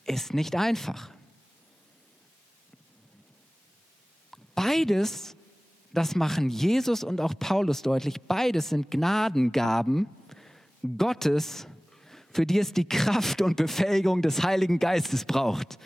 ist nicht einfach. Beides, das machen Jesus und auch Paulus deutlich, beides sind Gnadengaben Gottes, für die es die Kraft und Befähigung des Heiligen Geistes braucht.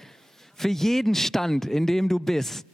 Für jeden Stand, in dem du bist.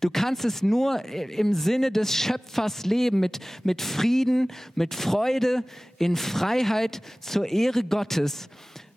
Du kannst es nur im Sinne des Schöpfers leben, mit, mit Frieden, mit Freude, in Freiheit zur Ehre Gottes,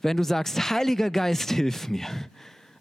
wenn du sagst, Heiliger Geist, hilf mir.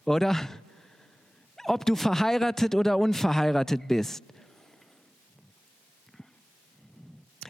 Oder? ob du verheiratet oder unverheiratet bist.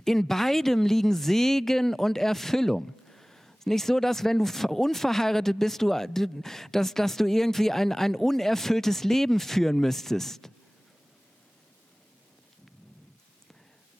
In beidem liegen Segen und Erfüllung. Nicht so, dass wenn du unverheiratet bist, du, dass, dass du irgendwie ein, ein unerfülltes Leben führen müsstest.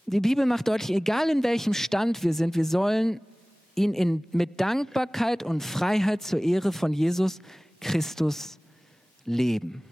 Die Bibel macht deutlich, egal in welchem Stand wir sind, wir sollen ihn in, mit Dankbarkeit und Freiheit zur Ehre von Jesus Christus leben.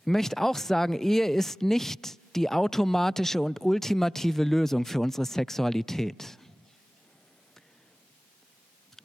Ich möchte auch sagen, Ehe ist nicht die automatische und ultimative Lösung für unsere Sexualität.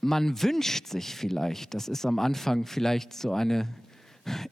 Man wünscht sich vielleicht, das ist am Anfang vielleicht so eine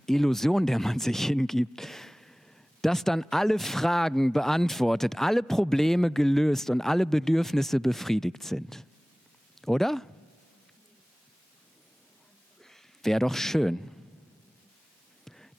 Illusion, der man sich hingibt, dass dann alle Fragen beantwortet, alle Probleme gelöst und alle Bedürfnisse befriedigt sind. Oder? Wäre doch schön.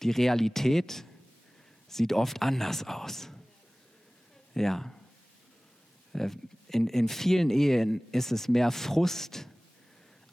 Die Realität sieht oft anders aus. Ja. Äh, in, in vielen Ehen ist es mehr Frust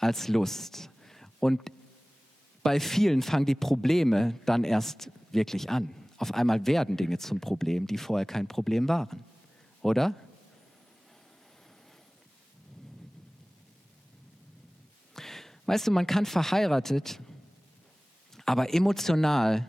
als Lust. Und bei vielen fangen die Probleme dann erst wirklich an. Auf einmal werden Dinge zum Problem, die vorher kein Problem waren. Oder? Weißt du, man kann verheiratet aber emotional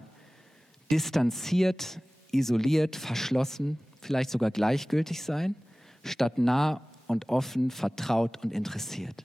distanziert, isoliert, verschlossen, vielleicht sogar gleichgültig sein, statt nah und offen, vertraut und interessiert.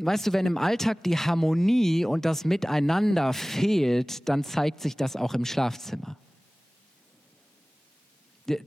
Weißt du, wenn im Alltag die Harmonie und das Miteinander fehlt, dann zeigt sich das auch im Schlafzimmer.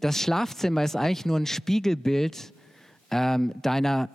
Das Schlafzimmer ist eigentlich nur ein Spiegelbild ähm, deiner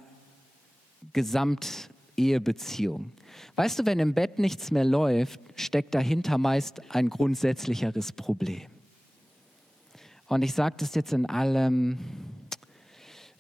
Gesamtehebeziehung. Weißt du, wenn im Bett nichts mehr läuft, steckt dahinter meist ein grundsätzlicheres Problem. Und ich sage das jetzt in allem,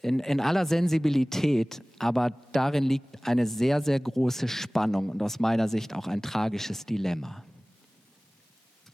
in, in aller Sensibilität, aber darin liegt eine sehr, sehr große Spannung und aus meiner Sicht auch ein tragisches Dilemma.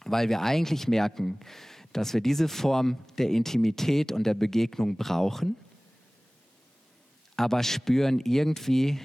Weil wir eigentlich merken, dass wir diese Form der Intimität und der Begegnung brauchen, aber spüren irgendwie,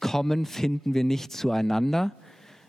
kommen, finden wir nicht zueinander.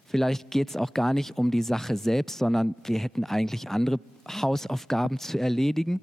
Vielleicht geht es auch gar nicht um die Sache selbst, sondern wir hätten eigentlich andere Hausaufgaben zu erledigen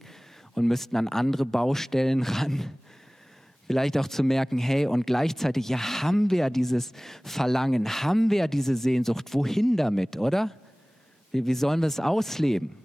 und müssten an andere Baustellen ran. vielleicht auch zu merken, hey, und gleichzeitig, ja, haben wir dieses Verlangen, haben wir diese Sehnsucht, wohin damit, oder? Wie, wie sollen wir es ausleben?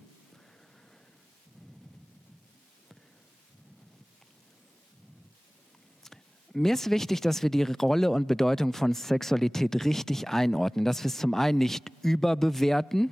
mir ist wichtig, dass wir die Rolle und Bedeutung von Sexualität richtig einordnen, dass wir es zum einen nicht überbewerten,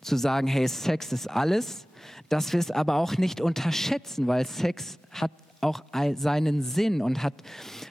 zu sagen, hey, Sex ist alles, dass wir es aber auch nicht unterschätzen, weil Sex hat auch seinen Sinn und hat,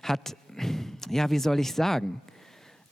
hat ja, wie soll ich sagen,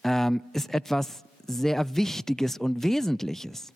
ähm, ist etwas sehr Wichtiges und Wesentliches.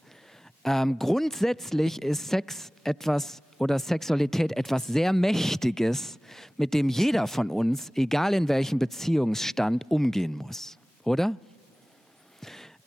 Ähm, grundsätzlich ist Sex etwas oder Sexualität etwas sehr Mächtiges, mit dem jeder von uns, egal in welchem Beziehungsstand, umgehen muss, oder?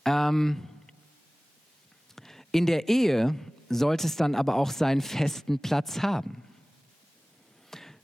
Ähm, in der Ehe sollte es dann aber auch seinen festen Platz haben.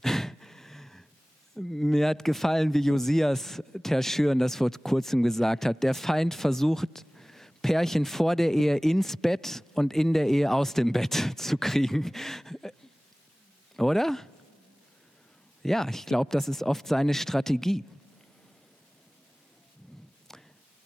Mir hat gefallen, wie Josias Terschüren das vor kurzem gesagt hat. Der Feind versucht, Pärchen vor der Ehe ins Bett und in der Ehe aus dem Bett zu kriegen. Oder? Ja, ich glaube, das ist oft seine Strategie.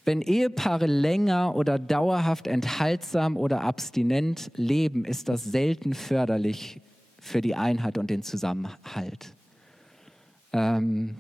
Wenn Ehepaare länger oder dauerhaft enthaltsam oder abstinent leben, ist das selten förderlich für die Einheit und den Zusammenhalt. Ähm,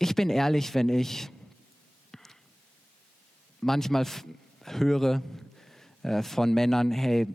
ich bin ehrlich, wenn ich manchmal höre äh, von Männern, hey,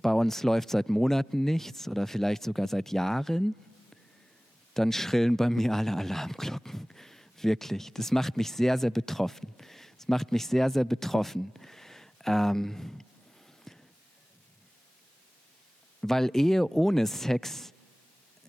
bei uns läuft seit Monaten nichts oder vielleicht sogar seit Jahren, dann schrillen bei mir alle Alarmglocken. Wirklich. Das macht mich sehr, sehr betroffen. Das macht mich sehr, sehr betroffen. Ähm, weil Ehe ohne Sex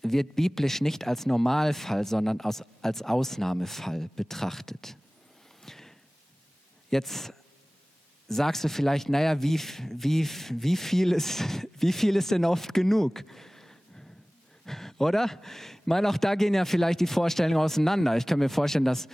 wird biblisch nicht als Normalfall, sondern als, als Ausnahmefall betrachtet. Jetzt sagst du vielleicht, naja, wie, wie, wie, viel ist, wie viel ist denn oft genug? Oder? Ich meine, auch da gehen ja vielleicht die Vorstellungen auseinander. Ich kann mir vorstellen, dass,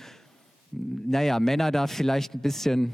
naja, Männer da vielleicht ein bisschen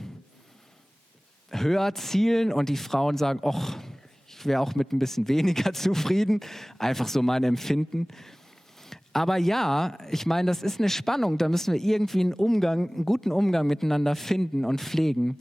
höher zielen und die Frauen sagen, ach, ich wäre auch mit ein bisschen weniger zufrieden. Einfach so mein Empfinden. Aber ja, ich meine, das ist eine Spannung. Da müssen wir irgendwie einen Umgang, einen guten Umgang miteinander finden und pflegen.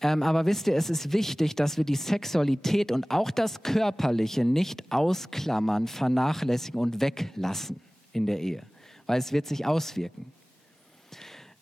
Ähm, aber wisst ihr, es ist wichtig, dass wir die Sexualität und auch das Körperliche nicht ausklammern, vernachlässigen und weglassen in der Ehe, weil es wird sich auswirken.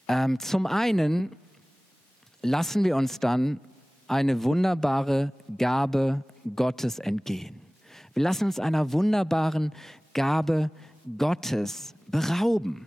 Ähm, zum einen lassen wir uns dann eine wunderbare Gabe Gottes entgehen. Wir lassen uns einer wunderbaren Gabe Gottes berauben.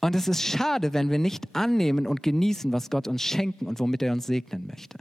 Und es ist schade, wenn wir nicht annehmen und genießen, was Gott uns schenken und womit er uns segnen möchte.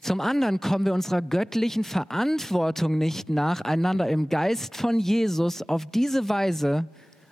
Zum anderen kommen wir unserer göttlichen Verantwortung nicht nach, einander im Geist von Jesus auf diese Weise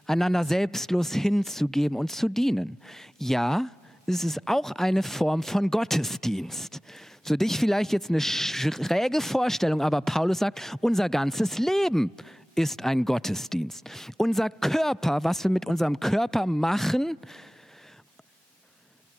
einander selbstlos hinzugeben und zu dienen. Ja, es ist auch eine Form von Gottesdienst. Für dich vielleicht jetzt eine schräge Vorstellung, aber Paulus sagt, unser ganzes Leben ist ein Gottesdienst. Unser Körper, was wir mit unserem Körper machen,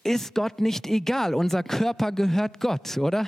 ist Gott nicht egal. Unser Körper gehört Gott, oder?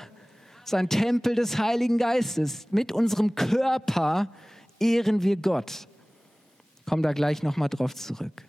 Sein Tempel des Heiligen Geistes. Mit unserem Körper ehren wir Gott. Komm da gleich nochmal drauf zurück.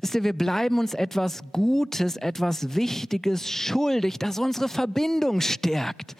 Wisst ihr, wir bleiben uns etwas Gutes, etwas Wichtiges schuldig, das unsere Verbindung stärkt.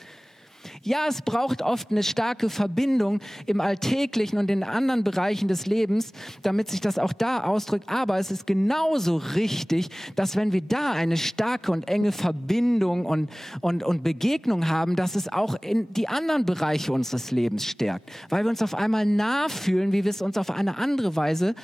Ja, es braucht oft eine starke Verbindung im Alltäglichen und in anderen Bereichen des Lebens, damit sich das auch da ausdrückt. Aber es ist genauso richtig, dass wenn wir da eine starke und enge Verbindung und, und, und Begegnung haben, dass es auch in die anderen Bereiche unseres Lebens stärkt. Weil wir uns auf einmal nah fühlen, wie wir es uns auf eine andere Weise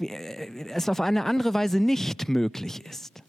äh, es auf eine andere Weise nicht möglich ist.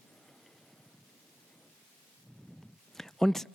Und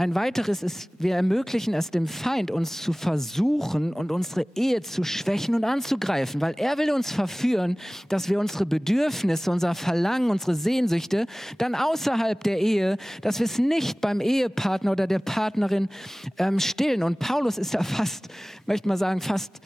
ein weiteres ist, wir ermöglichen es dem Feind, uns zu versuchen und unsere Ehe zu schwächen und anzugreifen, weil er will uns verführen, dass wir unsere Bedürfnisse, unser Verlangen, unsere Sehnsüchte dann außerhalb der Ehe, dass wir es nicht beim Ehepartner oder der Partnerin ähm, stillen. Und Paulus ist ja fast, möchte mal sagen, fast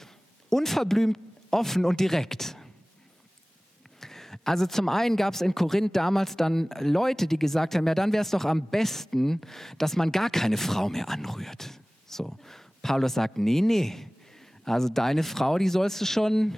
unverblümt offen und direkt. Also zum einen gab es in Korinth damals dann Leute, die gesagt haben, ja, dann wäre es doch am besten, dass man gar keine Frau mehr anrührt. So. Paulus sagt, nee, nee, Also deine Frau, die sollst du schon,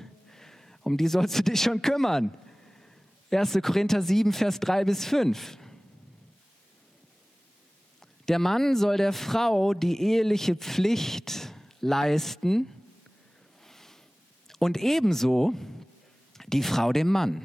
um die sollst du dich schon kümmern. 1. Korinther 7, Vers 3 bis 5. Der Mann soll der Frau die eheliche Pflicht leisten und ebenso die Frau dem Mann.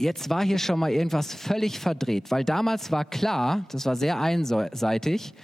Jetzt war hier schon mal irgendwas völlig verdreht, weil damals war klar, das war sehr einseitig,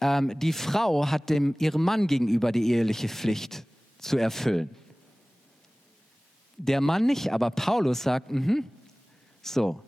ähm, die Frau hat dem, ihrem Mann gegenüber die eheliche Pflicht zu erfüllen. Der Mann nicht, aber Paulus sagt, mh, so.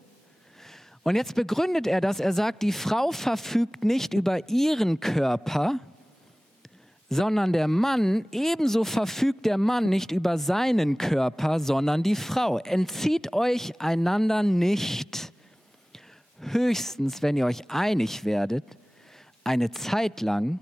Und jetzt begründet er das, er sagt, die Frau verfügt nicht über ihren Körper, sondern der Mann, ebenso verfügt der Mann nicht über seinen Körper, sondern die Frau. Entzieht euch einander nicht, höchstens, wenn ihr euch einig werdet, eine Zeit lang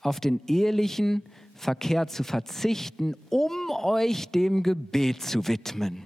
auf den ehelichen Verkehr zu verzichten, um euch dem Gebet zu widmen.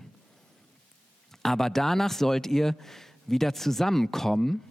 Aber danach sollt ihr wieder zusammenkommen,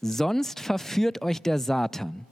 sonst verführt euch der Satan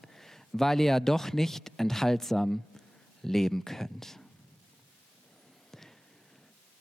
weil ihr ja doch nicht enthaltsam leben könnt.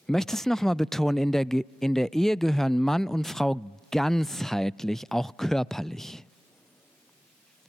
Ich möchte es nochmal betonen, in der, in der Ehe gehören Mann und Frau ganzheitlich, auch körperlich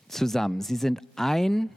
zusammen. Sie sind ein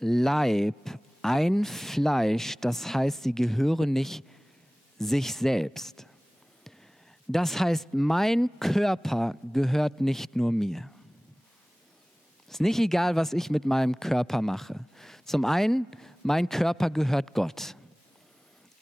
Leib, ein Fleisch, das heißt, sie gehören nicht sich selbst. Das heißt, mein Körper gehört nicht nur mir. Es ist nicht egal, was ich mit meinem Körper mache. Zum einen, mein Körper gehört Gott.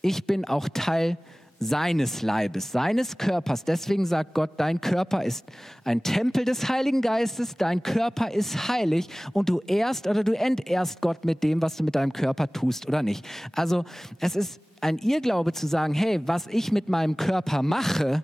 Ich bin auch Teil seines Leibes, seines Körpers. Deswegen sagt Gott, dein Körper ist ein Tempel des Heiligen Geistes, dein Körper ist heilig und du ehrst oder du entehrst Gott mit dem, was du mit deinem Körper tust oder nicht. Also es ist ein Irrglaube zu sagen, hey, was ich mit meinem Körper mache,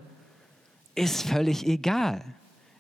ist völlig egal,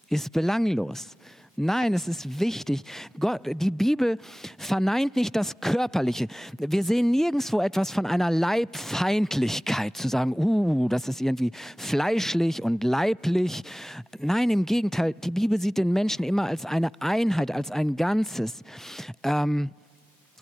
ist belanglos. Nein, es ist wichtig. Gott, die Bibel verneint nicht das Körperliche. Wir sehen nirgendwo etwas von einer Leibfeindlichkeit, zu sagen, uh, das ist irgendwie fleischlich und leiblich. Nein, im Gegenteil, die Bibel sieht den Menschen immer als eine Einheit, als ein Ganzes. Ähm,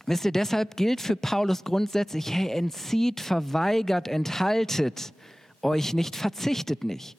wisst ihr, deshalb gilt für Paulus grundsätzlich, hey, entzieht, verweigert, enthaltet euch nicht, verzichtet nicht.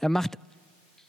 Er macht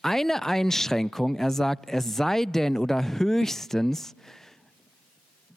eine Einschränkung. Er sagt, es sei denn oder höchstens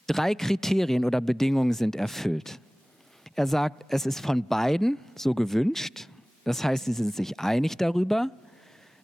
drei Kriterien oder Bedingungen sind erfüllt. Er sagt, es ist von beiden so gewünscht. Das heißt, sie sind sich einig darüber.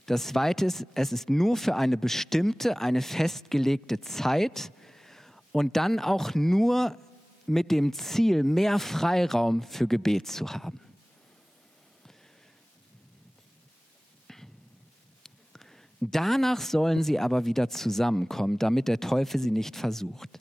Das zweite ist, es ist nur für eine bestimmte, eine festgelegte Zeit und dann auch nur mit dem Ziel, mehr Freiraum für Gebet zu haben. Danach sollen sie aber wieder zusammenkommen, damit der Teufel sie nicht versucht.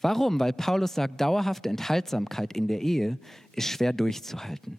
Warum? Weil Paulus sagt, dauerhafte Enthaltsamkeit in der Ehe ist schwer durchzuhalten.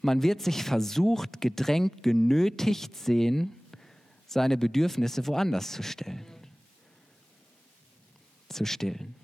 Man wird sich versucht, gedrängt, genötigt sehen, seine Bedürfnisse woanders zu stellen, zu stillen.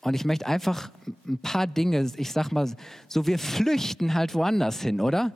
Und ich möchte einfach ein paar Dinge, ich sag mal, so wir flüchten halt woanders hin, oder?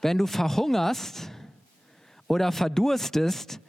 Wenn du verhungerst, oder verdurstest,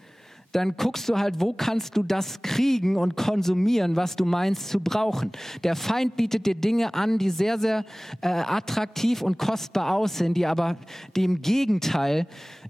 dann guckst du halt, wo kannst du das kriegen und konsumieren, was du meinst zu brauchen. Der Feind bietet dir Dinge an, die sehr, sehr äh, attraktiv und kostbar aussehen, die aber die im Gegenteil,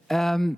ähm,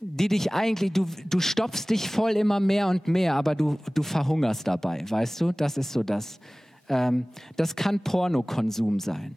die dich eigentlich, du, du stopfst dich voll immer mehr und mehr, aber du, du verhungerst dabei, weißt du? Das ist so das. Ähm, das kann Pornokonsum sein.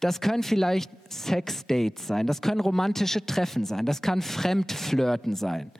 Das können vielleicht Sexdates sein, das können romantische Treffen sein, das kann Fremdflirten sein.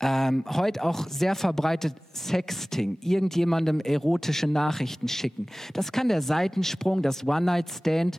Ähm, heute auch sehr verbreitet Sexting, irgendjemandem erotische Nachrichten schicken. Das kann der Seitensprung, das One-Night-Stand,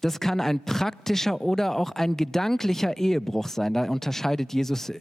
das kann ein praktischer oder auch ein gedanklicher Ehebruch sein. Da unterscheidet Jesus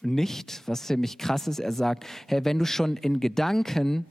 nicht, was ziemlich krass ist. Er sagt, hey, wenn du schon in Gedanken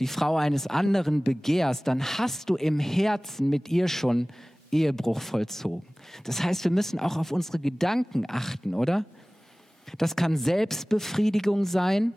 die Frau eines anderen begehrst, dann hast du im Herzen mit ihr schon Ehebruch vollzogen. Das heißt, wir müssen auch auf unsere Gedanken achten, oder? Das kann Selbstbefriedigung sein.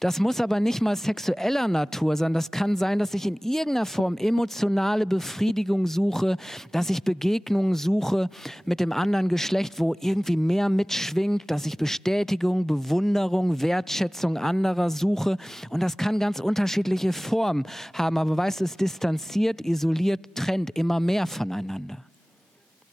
Das muss aber nicht mal sexueller Natur sein. Das kann sein, dass ich in irgendeiner Form emotionale Befriedigung suche, dass ich Begegnungen suche mit dem anderen Geschlecht, wo irgendwie mehr mitschwingt, dass ich Bestätigung, Bewunderung, Wertschätzung anderer suche. Und das kann ganz unterschiedliche Formen haben. Aber weißt du, es distanziert, isoliert, trennt immer mehr voneinander.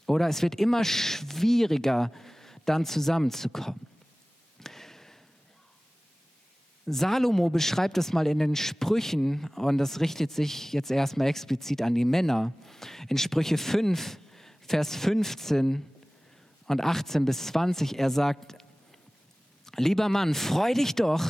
Oder es wird immer schwieriger, dann zusammenzukommen. Salomo beschreibt es mal in den Sprüchen und das richtet sich jetzt erstmal explizit an die Männer. In Sprüche 5, Vers 15 und 18 bis 20, er sagt, lieber Mann, freu dich doch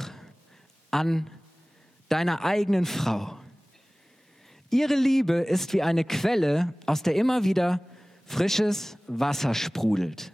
an deiner eigenen Frau. Ihre Liebe ist wie eine Quelle, aus der immer wieder frisches Wasser sprudelt.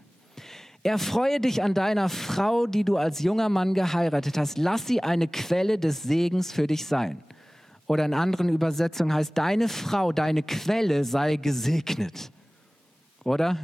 Erfreue dich an deiner Frau, die du als junger Mann geheiratet hast. Lass sie eine Quelle des Segens für dich sein. Oder in anderen Übersetzungen heißt, deine Frau, deine Quelle sei gesegnet. Oder?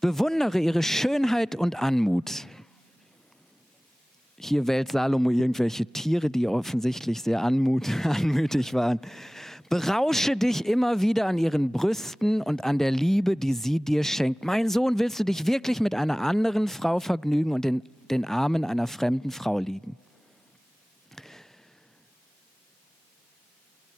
Bewundere ihre Schönheit und Anmut. Hier wählt Salomo irgendwelche Tiere, die offensichtlich sehr anmut, anmütig waren. Berausche dich immer wieder an ihren Brüsten und an der Liebe, die sie dir schenkt. Mein Sohn, willst du dich wirklich mit einer anderen Frau vergnügen und in den Armen einer fremden Frau liegen?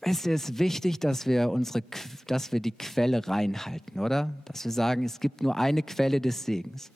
Es ist wichtig, dass wir, unsere, dass wir die Quelle reinhalten, oder? Dass wir sagen, es gibt nur eine Quelle des Segens.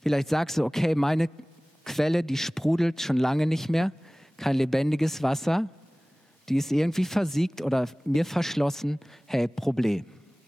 Vielleicht sagst du, okay, meine Quelle, die sprudelt schon lange nicht mehr, kein lebendiges Wasser die ist irgendwie versiegt oder mir verschlossen. Hey, Problem,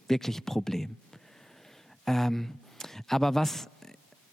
wirklich Problem. Ähm, aber was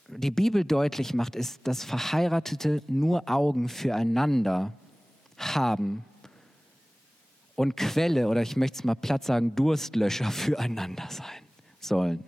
die Bibel deutlich macht, ist, dass Verheiratete nur Augen füreinander haben und Quelle oder ich möchte es mal platt sagen, Durstlöscher füreinander sein sollen.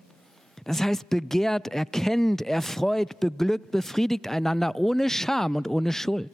Das heißt, begehrt, erkennt, erfreut, beglückt, befriedigt einander ohne Scham und ohne Schuld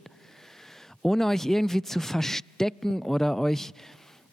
ohne euch irgendwie zu verstecken oder euch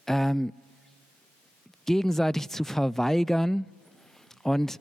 ähm, gegenseitig zu verweigern. Und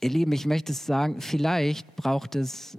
ihr Lieben, ich möchte es sagen, vielleicht braucht es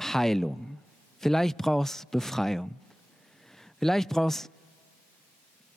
Heilung. Vielleicht braucht es Befreiung. Vielleicht braucht es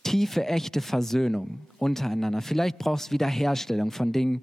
tiefe, echte Versöhnung untereinander. Vielleicht braucht es Wiederherstellung von Dingen,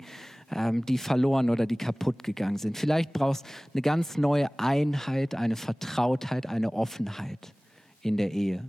ähm, die verloren oder die kaputt gegangen sind. Vielleicht brauchst eine ganz neue Einheit, eine Vertrautheit, eine Offenheit in der Ehe.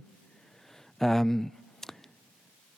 Ähm,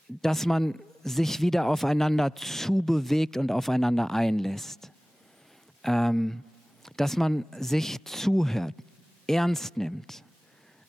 dass man sich wieder aufeinander zubewegt und aufeinander einlässt. Ähm, dass man sich zuhört, ernst nimmt,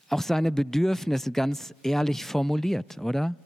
auch seine Bedürfnisse ganz ehrlich formuliert, oder?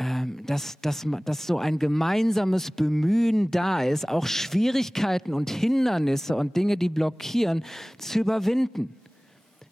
Ähm, dass, dass, dass so ein gemeinsames Bemühen da ist, auch Schwierigkeiten und Hindernisse und Dinge, die blockieren, zu überwinden.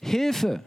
Hilfe,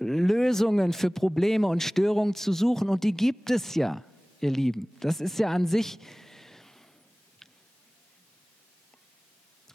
Lösungen für Probleme und Störungen zu suchen. Und die gibt es ja, ihr Lieben. Das ist ja an sich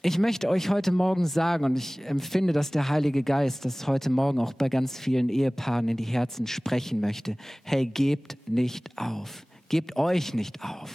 Ich möchte euch heute Morgen sagen, und ich empfinde, dass der Heilige Geist das heute Morgen auch bei ganz vielen Ehepaaren in die Herzen sprechen möchte. Hey, gebt nicht auf. Gebt euch nicht auf.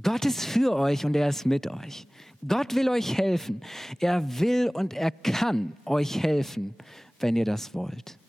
Gott ist für euch und er ist mit euch. Gott will euch helfen. Er will und er kann euch helfen, wenn ihr das wollt.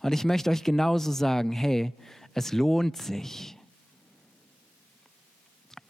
Und ich möchte euch genauso sagen, hey, es lohnt sich.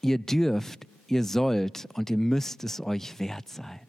Ihr dürft, ihr sollt und ihr müsst es euch wert sein.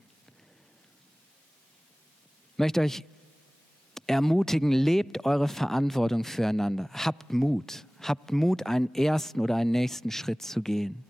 Ich möchte euch ermutigen, lebt eure Verantwortung füreinander. Habt Mut. Habt Mut, einen ersten oder einen nächsten Schritt zu gehen.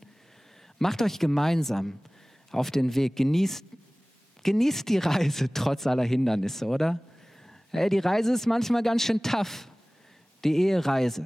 Macht euch gemeinsam auf den Weg. Genießt, genießt die Reise trotz aller Hindernisse, oder? Hey, die Reise ist manchmal ganz schön tough. Die Ehereise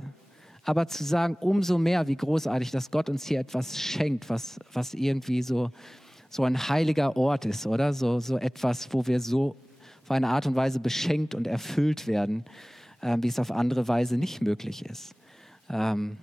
aber zu sagen, umso mehr, wie großartig, dass Gott uns hier etwas schenkt, was, was irgendwie so, so ein heiliger Ort ist, oder? So, so etwas, wo wir so auf eine Art und Weise beschenkt und erfüllt werden, äh, wie es auf andere Weise nicht möglich ist. Ähm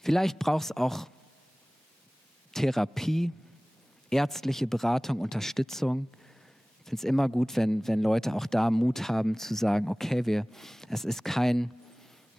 Vielleicht braucht es auch Therapie, ärztliche Beratung, Unterstützung finde es immer gut, wenn, wenn Leute auch da Mut haben zu sagen, okay, wir, es ist kein,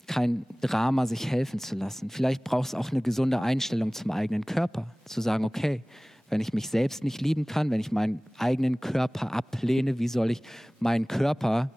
kein Drama, sich helfen zu lassen. Vielleicht braucht es auch eine gesunde Einstellung zum eigenen Körper, zu sagen, okay, wenn ich mich selbst nicht lieben kann, wenn ich meinen eigenen Körper ablehne, wie soll ich meinen Körper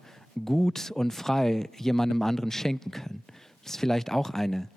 gut und frei jemandem anderen schenken können? Das ist vielleicht auch eine,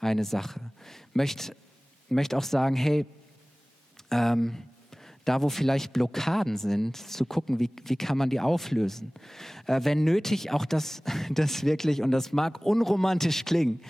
eine Sache. Ich möchte, möchte auch sagen, hey, ähm, da wo vielleicht Blockaden sind, zu gucken, wie, wie kann man die auflösen. Äh, wenn nötig, auch das, das wirklich, und das mag unromantisch klingen,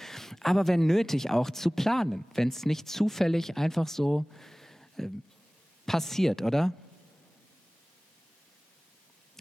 aber wenn nötig, auch zu planen, wenn es nicht zufällig einfach so äh, passiert, oder?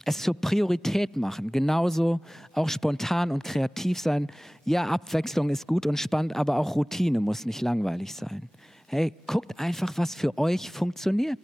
Es zur Priorität machen, genauso auch spontan und kreativ sein. Ja, Abwechslung ist gut und spannend, aber auch Routine muss nicht langweilig sein. Hey, guckt einfach, was für euch funktioniert.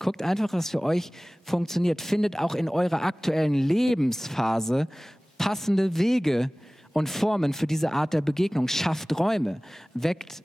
Guckt einfach, was für euch funktioniert. Findet auch in eurer aktuellen Lebensphase passende Wege und Formen für diese Art der Begegnung. Schafft Räume, weckt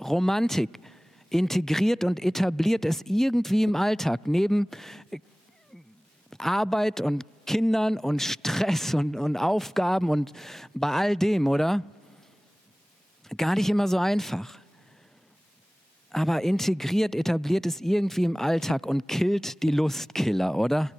Romantik, integriert und etabliert es irgendwie im Alltag, neben Arbeit und Kindern und Stress und, und Aufgaben und bei all dem, oder? Gar nicht immer so einfach aber integriert, etabliert es irgendwie im Alltag und killt die Lustkiller, oder?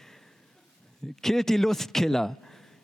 killt die Lustkiller.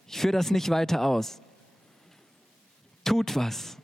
Ich führe das nicht weiter aus. Tut was.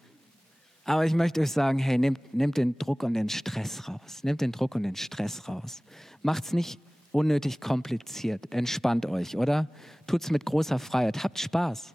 Aber ich möchte euch sagen, hey, nehmt, nehmt den Druck und den Stress raus. Nehmt den Druck und den Stress raus. Macht's nicht unnötig kompliziert. Entspannt euch, oder? Tut's mit großer Freiheit. Habt Spaß.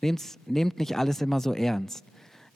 Nehmt's, nehmt nicht alles immer so ernst.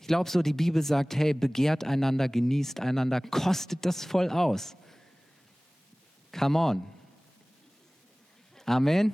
Ich glaube so, die Bibel sagt, hey, begehrt einander, genießt einander, kostet das voll aus. Come on. Amen.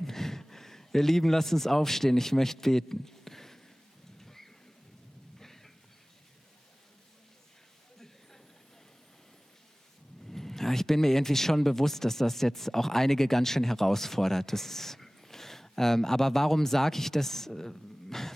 Ihr Lieben, lasst uns aufstehen, ich möchte beten. Ja, ich bin mir irgendwie schon bewusst, dass das jetzt auch einige ganz schön herausfordert. Das, ähm, aber warum sage ich das?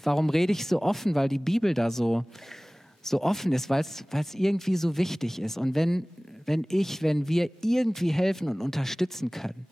Warum rede ich so offen? Weil die Bibel da so, so offen ist, weil es irgendwie so wichtig ist. Und wenn, wenn ich, wenn wir irgendwie helfen und unterstützen können,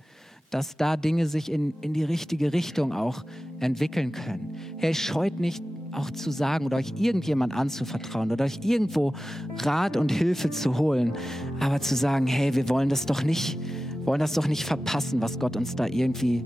dass da Dinge sich in, in die richtige Richtung auch entwickeln können. Hey, scheut nicht auch zu sagen oder euch irgendjemand anzuvertrauen oder euch irgendwo Rat und Hilfe zu holen, aber zu sagen, hey, wir wollen das doch nicht, wollen das doch nicht verpassen, was Gott uns da irgendwie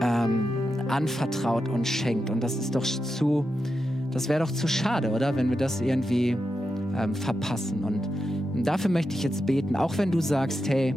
ähm, anvertraut und schenkt. Und das ist doch zu, das wäre doch zu schade, oder? Wenn wir das irgendwie ähm, verpassen. Und, dafür möchte ich jetzt beten, auch wenn du sagst, hey,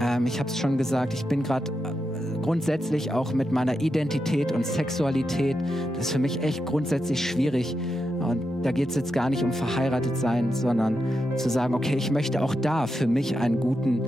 ähm, ich habe es schon gesagt, ich bin gerade äh, grundsätzlich auch mit meiner Identität und Sexualität, das ist für mich echt grundsätzlich schwierig. Und da geht es jetzt gar nicht um verheiratet sein, sondern zu sagen, okay, ich möchte auch da für mich einen guten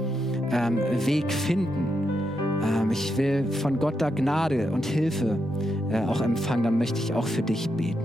ähm, Weg finden. Ähm, ich will von Gott da Gnade und Hilfe äh, auch empfangen. Dann möchte ich auch für dich beten.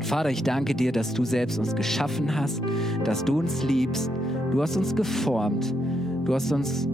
Vater, ich danke dir, dass du selbst uns geschaffen hast, dass du uns liebst. Du hast uns geformt. Du hast uns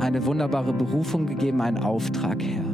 eine wunderbare Berufung gegeben, einen Auftrag, Herr.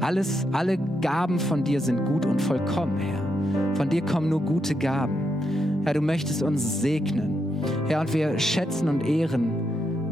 Alles, alle Gaben von dir sind gut und vollkommen, Herr. Von dir kommen nur gute Gaben. Herr, du möchtest uns segnen. Herr, und wir schätzen und ehren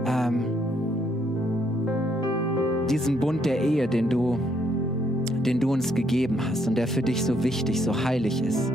ähm, diesen Bund der Ehe, den du, den du uns gegeben hast und der für dich so wichtig, so heilig ist.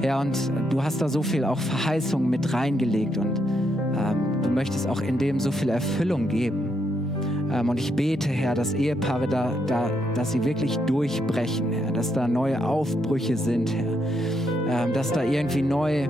Herr, und du hast da so viel auch Verheißungen mit reingelegt und ähm, du möchtest auch in dem so viel Erfüllung geben. Ähm, und ich bete, Herr, dass Ehepaare da, da, dass sie wirklich durchbrechen, Herr, dass da neue Aufbrüche sind, Herr, ähm, dass da irgendwie neu,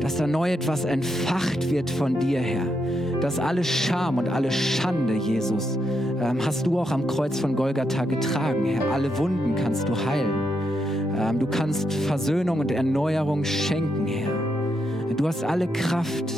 dass da neu etwas entfacht wird von dir, Herr dass alle Scham und alle Schande, Jesus, ähm, hast du auch am Kreuz von Golgatha getragen, Herr. Alle Wunden kannst du heilen. Ähm, du kannst Versöhnung und Erneuerung schenken, Herr. Du hast alle Kraft,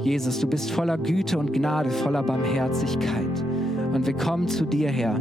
Jesus. Du bist voller Güte und Gnade, voller Barmherzigkeit. Und wir kommen zu dir, Herr,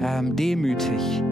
ähm, demütig,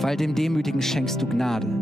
weil dem Demütigen schenkst du Gnade.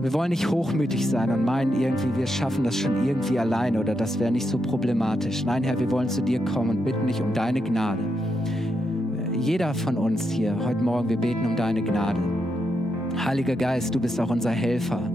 Wir wollen nicht hochmütig sein und meinen irgendwie, wir schaffen das schon irgendwie alleine oder das wäre nicht so problematisch. Nein, Herr, wir wollen zu dir kommen und bitten dich um deine Gnade. Jeder von uns hier heute Morgen, wir beten um deine Gnade. Heiliger Geist, du bist auch unser Helfer.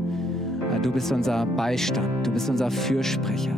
Du bist unser Beistand. Du bist unser Fürsprecher.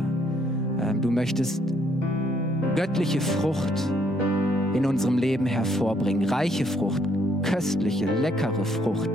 Ähm, du möchtest göttliche Frucht in unserem Leben hervorbringen, reiche Frucht, köstliche, leckere Frucht.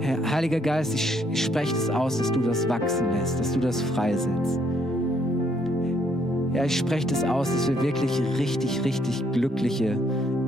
Herr, Heiliger Geist, ich, ich spreche das aus, dass du das wachsen lässt, dass du das freisetzt. Ja, ich spreche das aus, dass wir wirklich richtig, richtig glückliche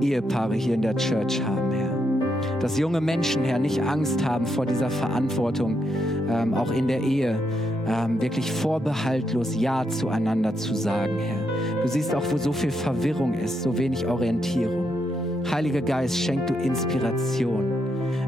Ehepaare hier in der Church haben, Herr. Dass junge Menschen, Herr, nicht Angst haben vor dieser Verantwortung, ähm, auch in der Ehe, ähm, wirklich vorbehaltlos Ja zueinander zu sagen, Herr. Du siehst auch, wo so viel Verwirrung ist, so wenig Orientierung. Heiliger Geist, schenk du Inspiration.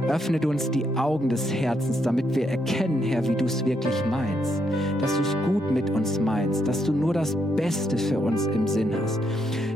Öffne du uns die Augen des Herzens, damit wir erkennen, Herr, wie du es wirklich meinst. Dass du es gut mit uns meinst, dass du nur das Beste für uns im Sinn hast.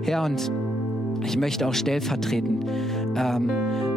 Herr, und ich möchte auch stellvertretend, ähm,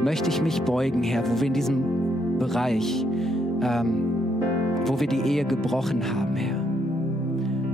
möchte ich mich beugen, Herr, wo wir in diesem Bereich, ähm, wo wir die Ehe gebrochen haben, Herr.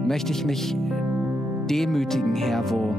Möchte ich mich demütigen, Herr, wo,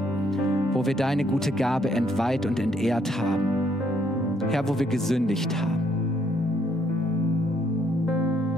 wo wir deine gute Gabe entweiht und entehrt haben. Herr, wo wir gesündigt haben.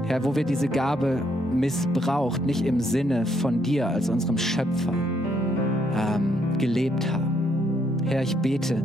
Herr, wo wir diese Gabe missbraucht, nicht im Sinne von dir als unserem Schöpfer ähm, gelebt haben. Herr, ich bete,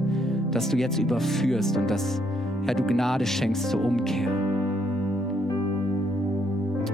dass du jetzt überführst und dass, Herr, du Gnade schenkst zur Umkehr.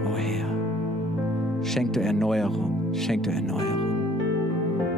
Oh Herr, schenk du Erneuerung, schenk du Erneuerung.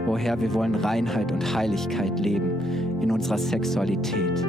Oh Herr, wir wollen Reinheit und Heiligkeit leben in unserer Sexualität.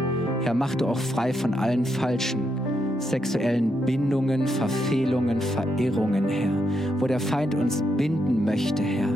Herr, mach du auch frei von allen falschen sexuellen Bindungen, Verfehlungen, Verirrungen, Herr, wo der Feind uns binden möchte, Herr.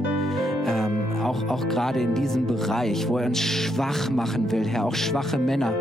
Ähm, auch, auch gerade in diesem Bereich, wo er uns schwach machen will, Herr, auch schwache Männer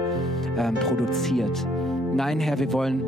ähm, produziert. Nein, Herr, wir wollen,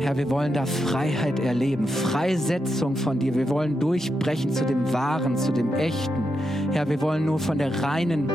Herr, wir wollen da Freiheit erleben, Freisetzung von dir. Wir wollen durchbrechen zu dem Wahren, zu dem Echten. Herr, wir wollen nur von der reinen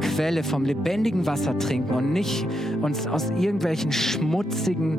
Quelle, vom lebendigen Wasser trinken und nicht uns aus irgendwelchen schmutzigen,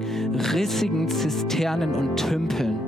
rissigen Zisternen und Tümpeln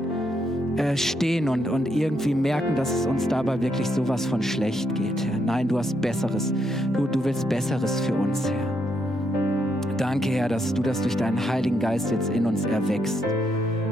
äh, stehen und, und irgendwie merken, dass es uns dabei wirklich sowas von schlecht geht, Herr. Nein, du hast Besseres. Du, du willst Besseres für uns, Herr. Danke, Herr, dass du das durch deinen Heiligen Geist jetzt in uns erwächst.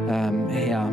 Ähm, Herr,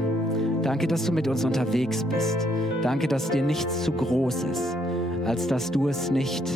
danke, dass du mit uns unterwegs bist. Danke, dass dir nichts zu groß ist, als dass du es nicht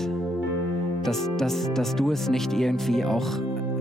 dass, dass, dass du es nicht irgendwie auch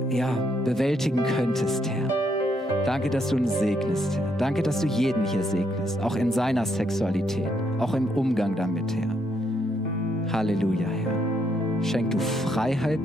ja, bewältigen könntest, Herr. Danke, dass du uns segnest, Herr. Danke, dass du jeden hier segnest, auch in seiner Sexualität, auch im Umgang damit, Herr. Halleluja, Herr. Schenk du Freiheit,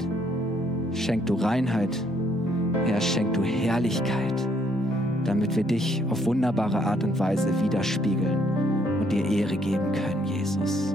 schenk du Reinheit, Herr, schenk du Herrlichkeit, damit wir dich auf wunderbare Art und Weise widerspiegeln und dir Ehre geben können, Jesus.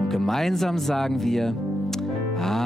Und gemeinsam sagen wir,